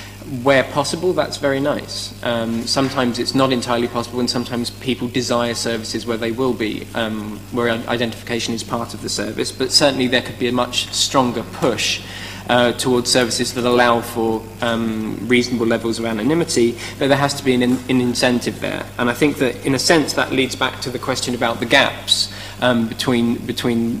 Where possible, that's very nice. Um, sometimes it's not entirely possible, and sometimes people desire services where they will be, um, where identification is part of the service. But certainly there could be a much stronger push uh, towards services that allow for um, reasonable levels of anonymity, but there has to be an, an incentive there. And I think that, in a sense, that leads back to the question about the gaps um, between, between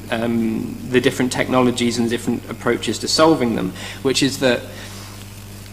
um, the different technologies and different approaches to solving them, which is that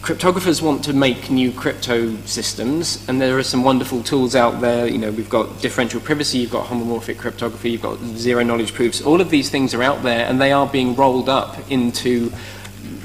cryptographers want to make new crypto systems, and there are some wonderful tools out there. You know, we've got differential privacy, you've got homomorphic cryptography, you've got zero knowledge proofs. All of these things are out there, and they are being rolled up into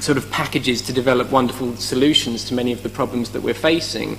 sort of packages to develop wonderful solutions to many of the problems that we're facing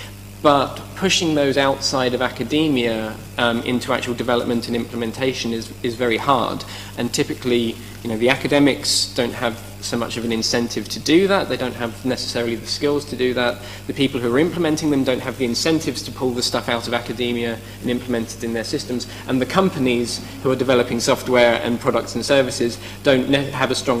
but pushing those outside of academia um, into actual development and implementation is, is very hard. And typically, you know, the academics don't have so much of an incentive to do that. They don't have necessarily the skills to do that. The people who are implementing them don't have the incentives to pull the stuff out of academia and implement it in their systems. And the companies who are developing software and products and services don't have a strong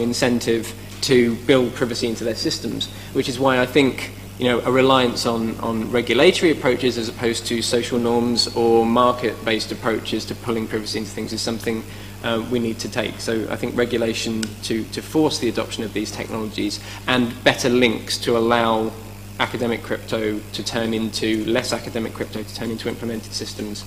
incentive to build privacy into their systems, which is why I think you know, a reliance on, on regulatory approaches as opposed to social norms or market-based approaches to pulling privacy into things is something uh, we need to take. So I think regulation to, to force the adoption of these technologies and better links to allow academic crypto to turn into less academic crypto to turn into implemented systems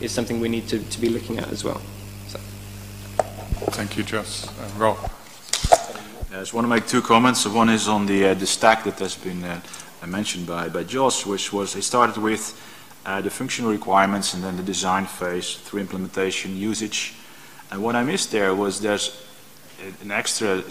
is something we need to, to be looking at as well. So. Thank you, Joss. Uh, Rob. I just want to make two comments. So one is on the, uh, the stack that has been uh, mentioned by, by Joss, which was they started with uh, the functional requirements and then the design phase through implementation, usage. And what I missed there was there's an extra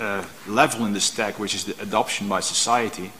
uh, level in the stack, which is the adoption by society.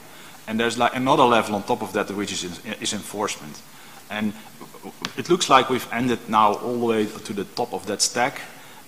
And there's like another level on top of that, which is, is enforcement. And it looks like we've ended now all the way to the top of that stack,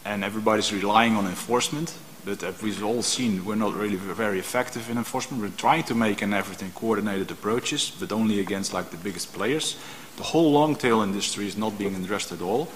and everybody's relying on enforcement. But as we've all seen, we're not really very effective in enforcement. We're trying to make and everything coordinated approaches, but only against like the biggest players. The whole long tail industry is not being addressed at all.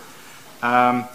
Um,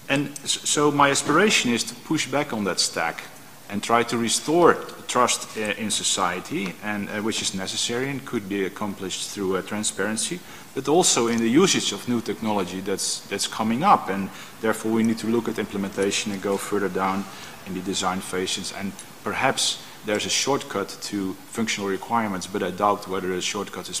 and so my aspiration is to push back on that stack and try to restore trust uh, in society, and uh, which is necessary and could be accomplished through uh, transparency, but also in the usage of new technology that's that's coming up, and therefore we need to look at implementation and go further down in the design phases, and perhaps there's a shortcut to functional requirements, but I doubt whether a shortcut is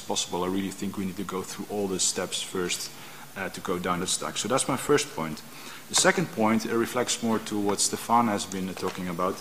possible. I really think we need to go through all the steps first uh, to go down the stack. So that's my first point. The second point reflects more to what Stefan has been talking about.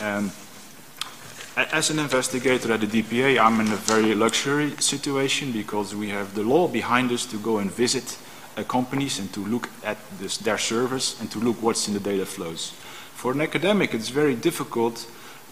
Um, as an investigator at the DPA, I'm in a very luxury situation because we have the law behind us to go and visit uh, companies and to look at this, their service and to look what's in the data flows. For an academic, it's very difficult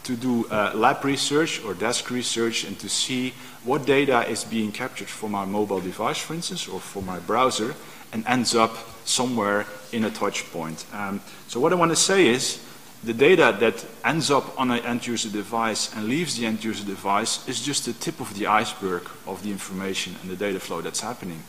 to do uh, lab research or desk research and to see what data is being captured from my mobile device, for instance, or from my browser, and ends up somewhere in a touch point. Um, so what I want to say is the data that ends up on an end-user device and leaves the end-user device is just the tip of the iceberg of the information and the data flow that's happening.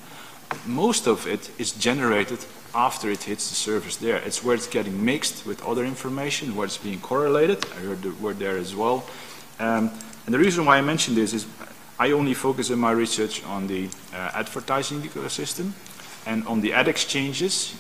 Most of it is generated after it hits the surface there. It's where it's getting mixed with other information, where it's being correlated. I heard the word there as well. Um, and the reason why I mention this is I only focus in my research on the uh, advertising ecosystem. And on the ad exchanges,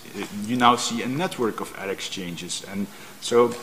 you now see a network of ad exchanges. And so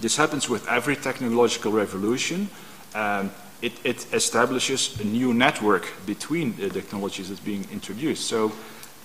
this happens with every technological revolution. Um, it, it, establishes a new network between the technologies that's being introduced. So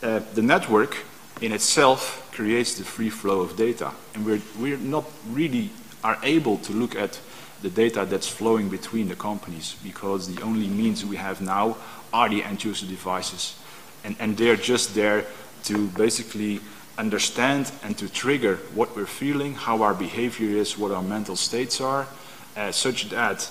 uh, the network in itself creates the free flow of data. And we're, we're not really are able to look at the data that's flowing between the companies because the only means we have now are the end user devices and, and they're just there to basically understand and to trigger what we're feeling, how our behavior is, what our mental states are, uh, such that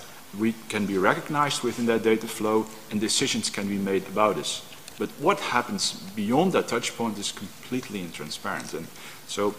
we can be recognized within that data flow and decisions can be made about us. But what happens beyond that touch point is completely intransparent. And so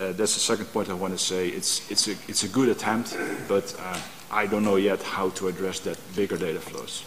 uh, that's the second point I want to say. It's, it's, a, it's a good attempt, but uh, I don't know yet how to address that bigger data flows.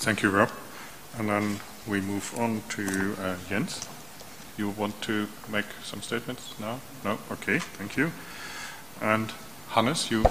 Thank you, Rob. And then we move on to uh, Jens. You want to make some statements now? No? Okay, thank you. And Hannes, you.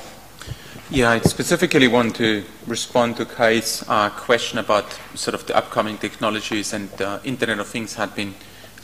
Yeah, I specifically want to respond to Kai's uh, question about sort of the upcoming technologies and uh, Internet of Things had been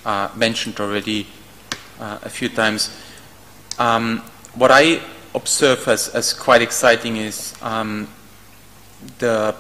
uh, mentioned already uh, a few times. Um, what I observe as, as quite exciting is um, the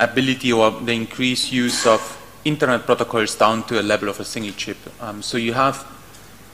ability or the increased use of internet protocols down to a level of a single chip. Um, so you have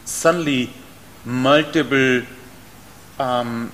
suddenly multiple um,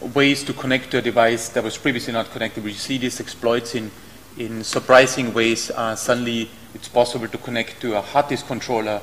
ways to connect to a device that was previously not connected. We see these exploits in, in surprising ways. Uh, suddenly it's possible to connect to a hard disk controller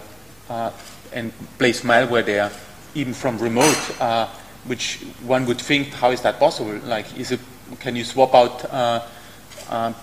uh, and place malware there, even from remote, uh, which one would think, how is that possible? Like, is it, can you swap out uh, uh,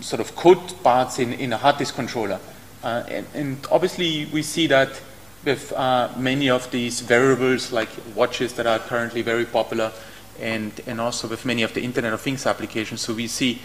sort of code parts in, in a hard disk controller. Uh, and, and, obviously we see that with many of these wearables like watches that are currently very popular and, and also with many of the Internet of Things applications. So we see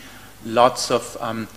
lots of um,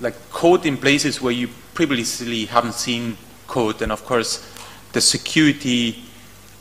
like code in places where you previously haven't seen code. And of course, the security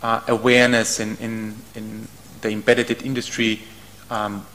uh, awareness in, in, in, the embedded industry um,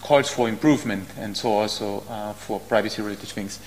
calls for improvement and so also uh, for privacy related things.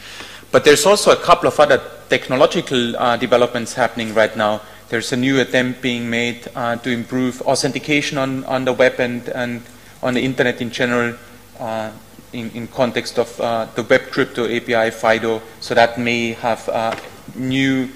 But there's also a couple of other technological uh, developments happening right now. There's a new attempt being made uh, to improve authentication on, on the web and, and on the internet in general uh, in, in context of uh, the web crypto API FIDO. So that may have uh, new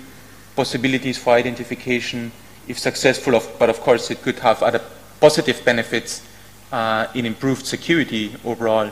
possibilities for identification if successful, of, but of course it could have other positive benefits uh, in improved security overall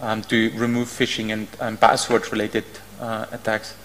um, to remove phishing and, and password-related uh, attacks.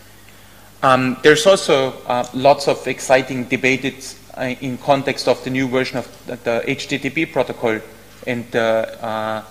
Um, there's also uh, lots of exciting debates uh, in context of the new version of the, the HTTP protocol and the uh,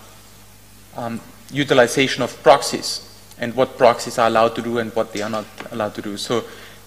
um, utilization of proxies and what proxies are allowed to do and what they are not allowed to do. So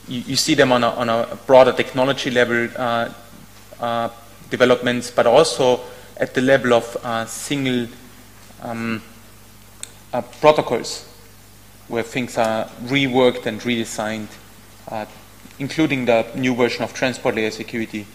you, you see them on a, on a, broader technology level uh, uh, developments, but also at the level of single um, protocols where things are reworked and redesigned, including the new version of transport layer security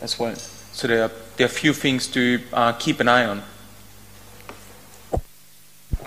as well. So there are, there are few things to uh, keep an eye on.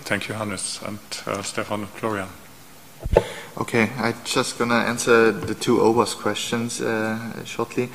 Thank you, Hannes. And uh, Stefan Florian. Okay, I'm just going to answer the two OWASP questions uh, shortly.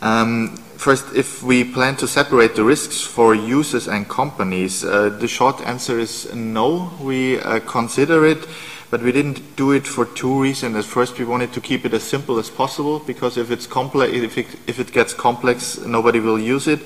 Um, first, if we plan to separate the risks for users and companies, uh, the short answer is no. We uh, consider it, but we didn't do it for two reasons. At first, we wanted to keep it as simple as possible because if it's complex, if it, if it gets complex, nobody will use it.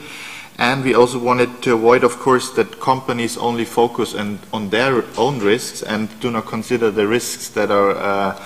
And we also wanted to avoid, of course, that companies only focus on, on their own risks and do not consider the risks that are, uh,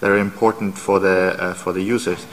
that are important for the, uh, for the users.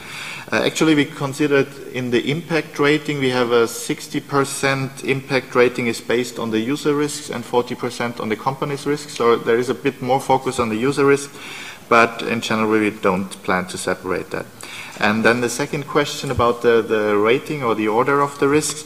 Uh, actually, we considered in the impact rating, we have a 60% impact rating is based on the user risks and 40% on the company's risks. So there is a bit more focus on the user risk, but in general, we don't plan to separate that. And then the second question about the, the rating or the order of the risks.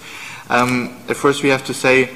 Um, at first, we have to say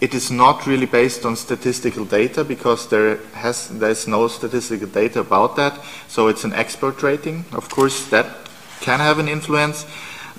it is not really based on statistical data because there has there's no statistical data about that. So it's an expert rating. Of course, that can have an influence.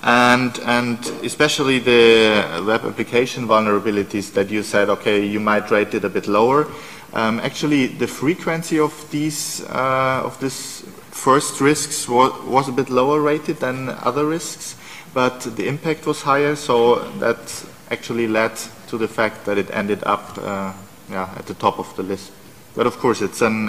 And, and especially the web application vulnerabilities that you said, okay, you might rate it a bit lower. Um, actually, the frequency of these uh, of this first risks was, was a bit lower rated than other risks, but the impact was higher, so that actually led to the fact that it ended up uh, yeah, at the top of the list. But of course, it's an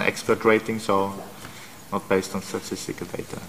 expert rating, so not based on statistical data.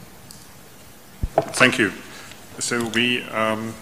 Thank you. So we, um,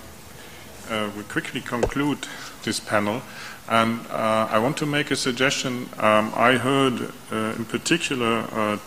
uh, we quickly conclude this panel, and uh, I want to make a suggestion. Um, I heard uh, in particular uh,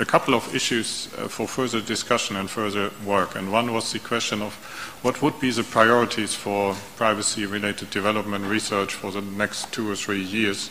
a couple of issues uh, for further discussion and further work, and one was the question of what would be the priorities for privacy-related development research for the next two or three years.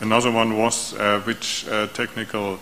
Another one was uh, which technical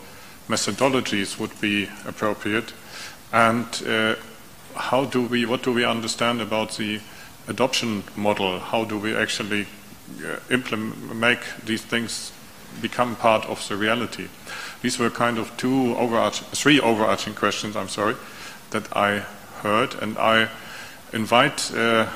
methodologies would be appropriate and uh, how do we, what do we understand about the adoption model? How do we actually uh, make these things become part of the reality? These were kind of two three overarching questions, I'm sorry, that I heard, and I invite uh,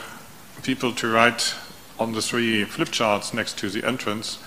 people to write on the three flip charts next to the entrance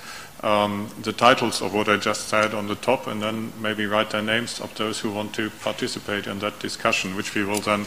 um, the titles of what I just said on the top and then maybe write their names of those who want to participate in that discussion, which we will then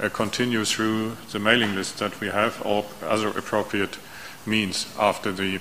uh, continue through the mailing list that we have or other appropriate means after, the,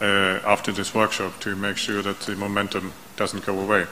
uh, after this workshop to make sure that the momentum doesn't go away.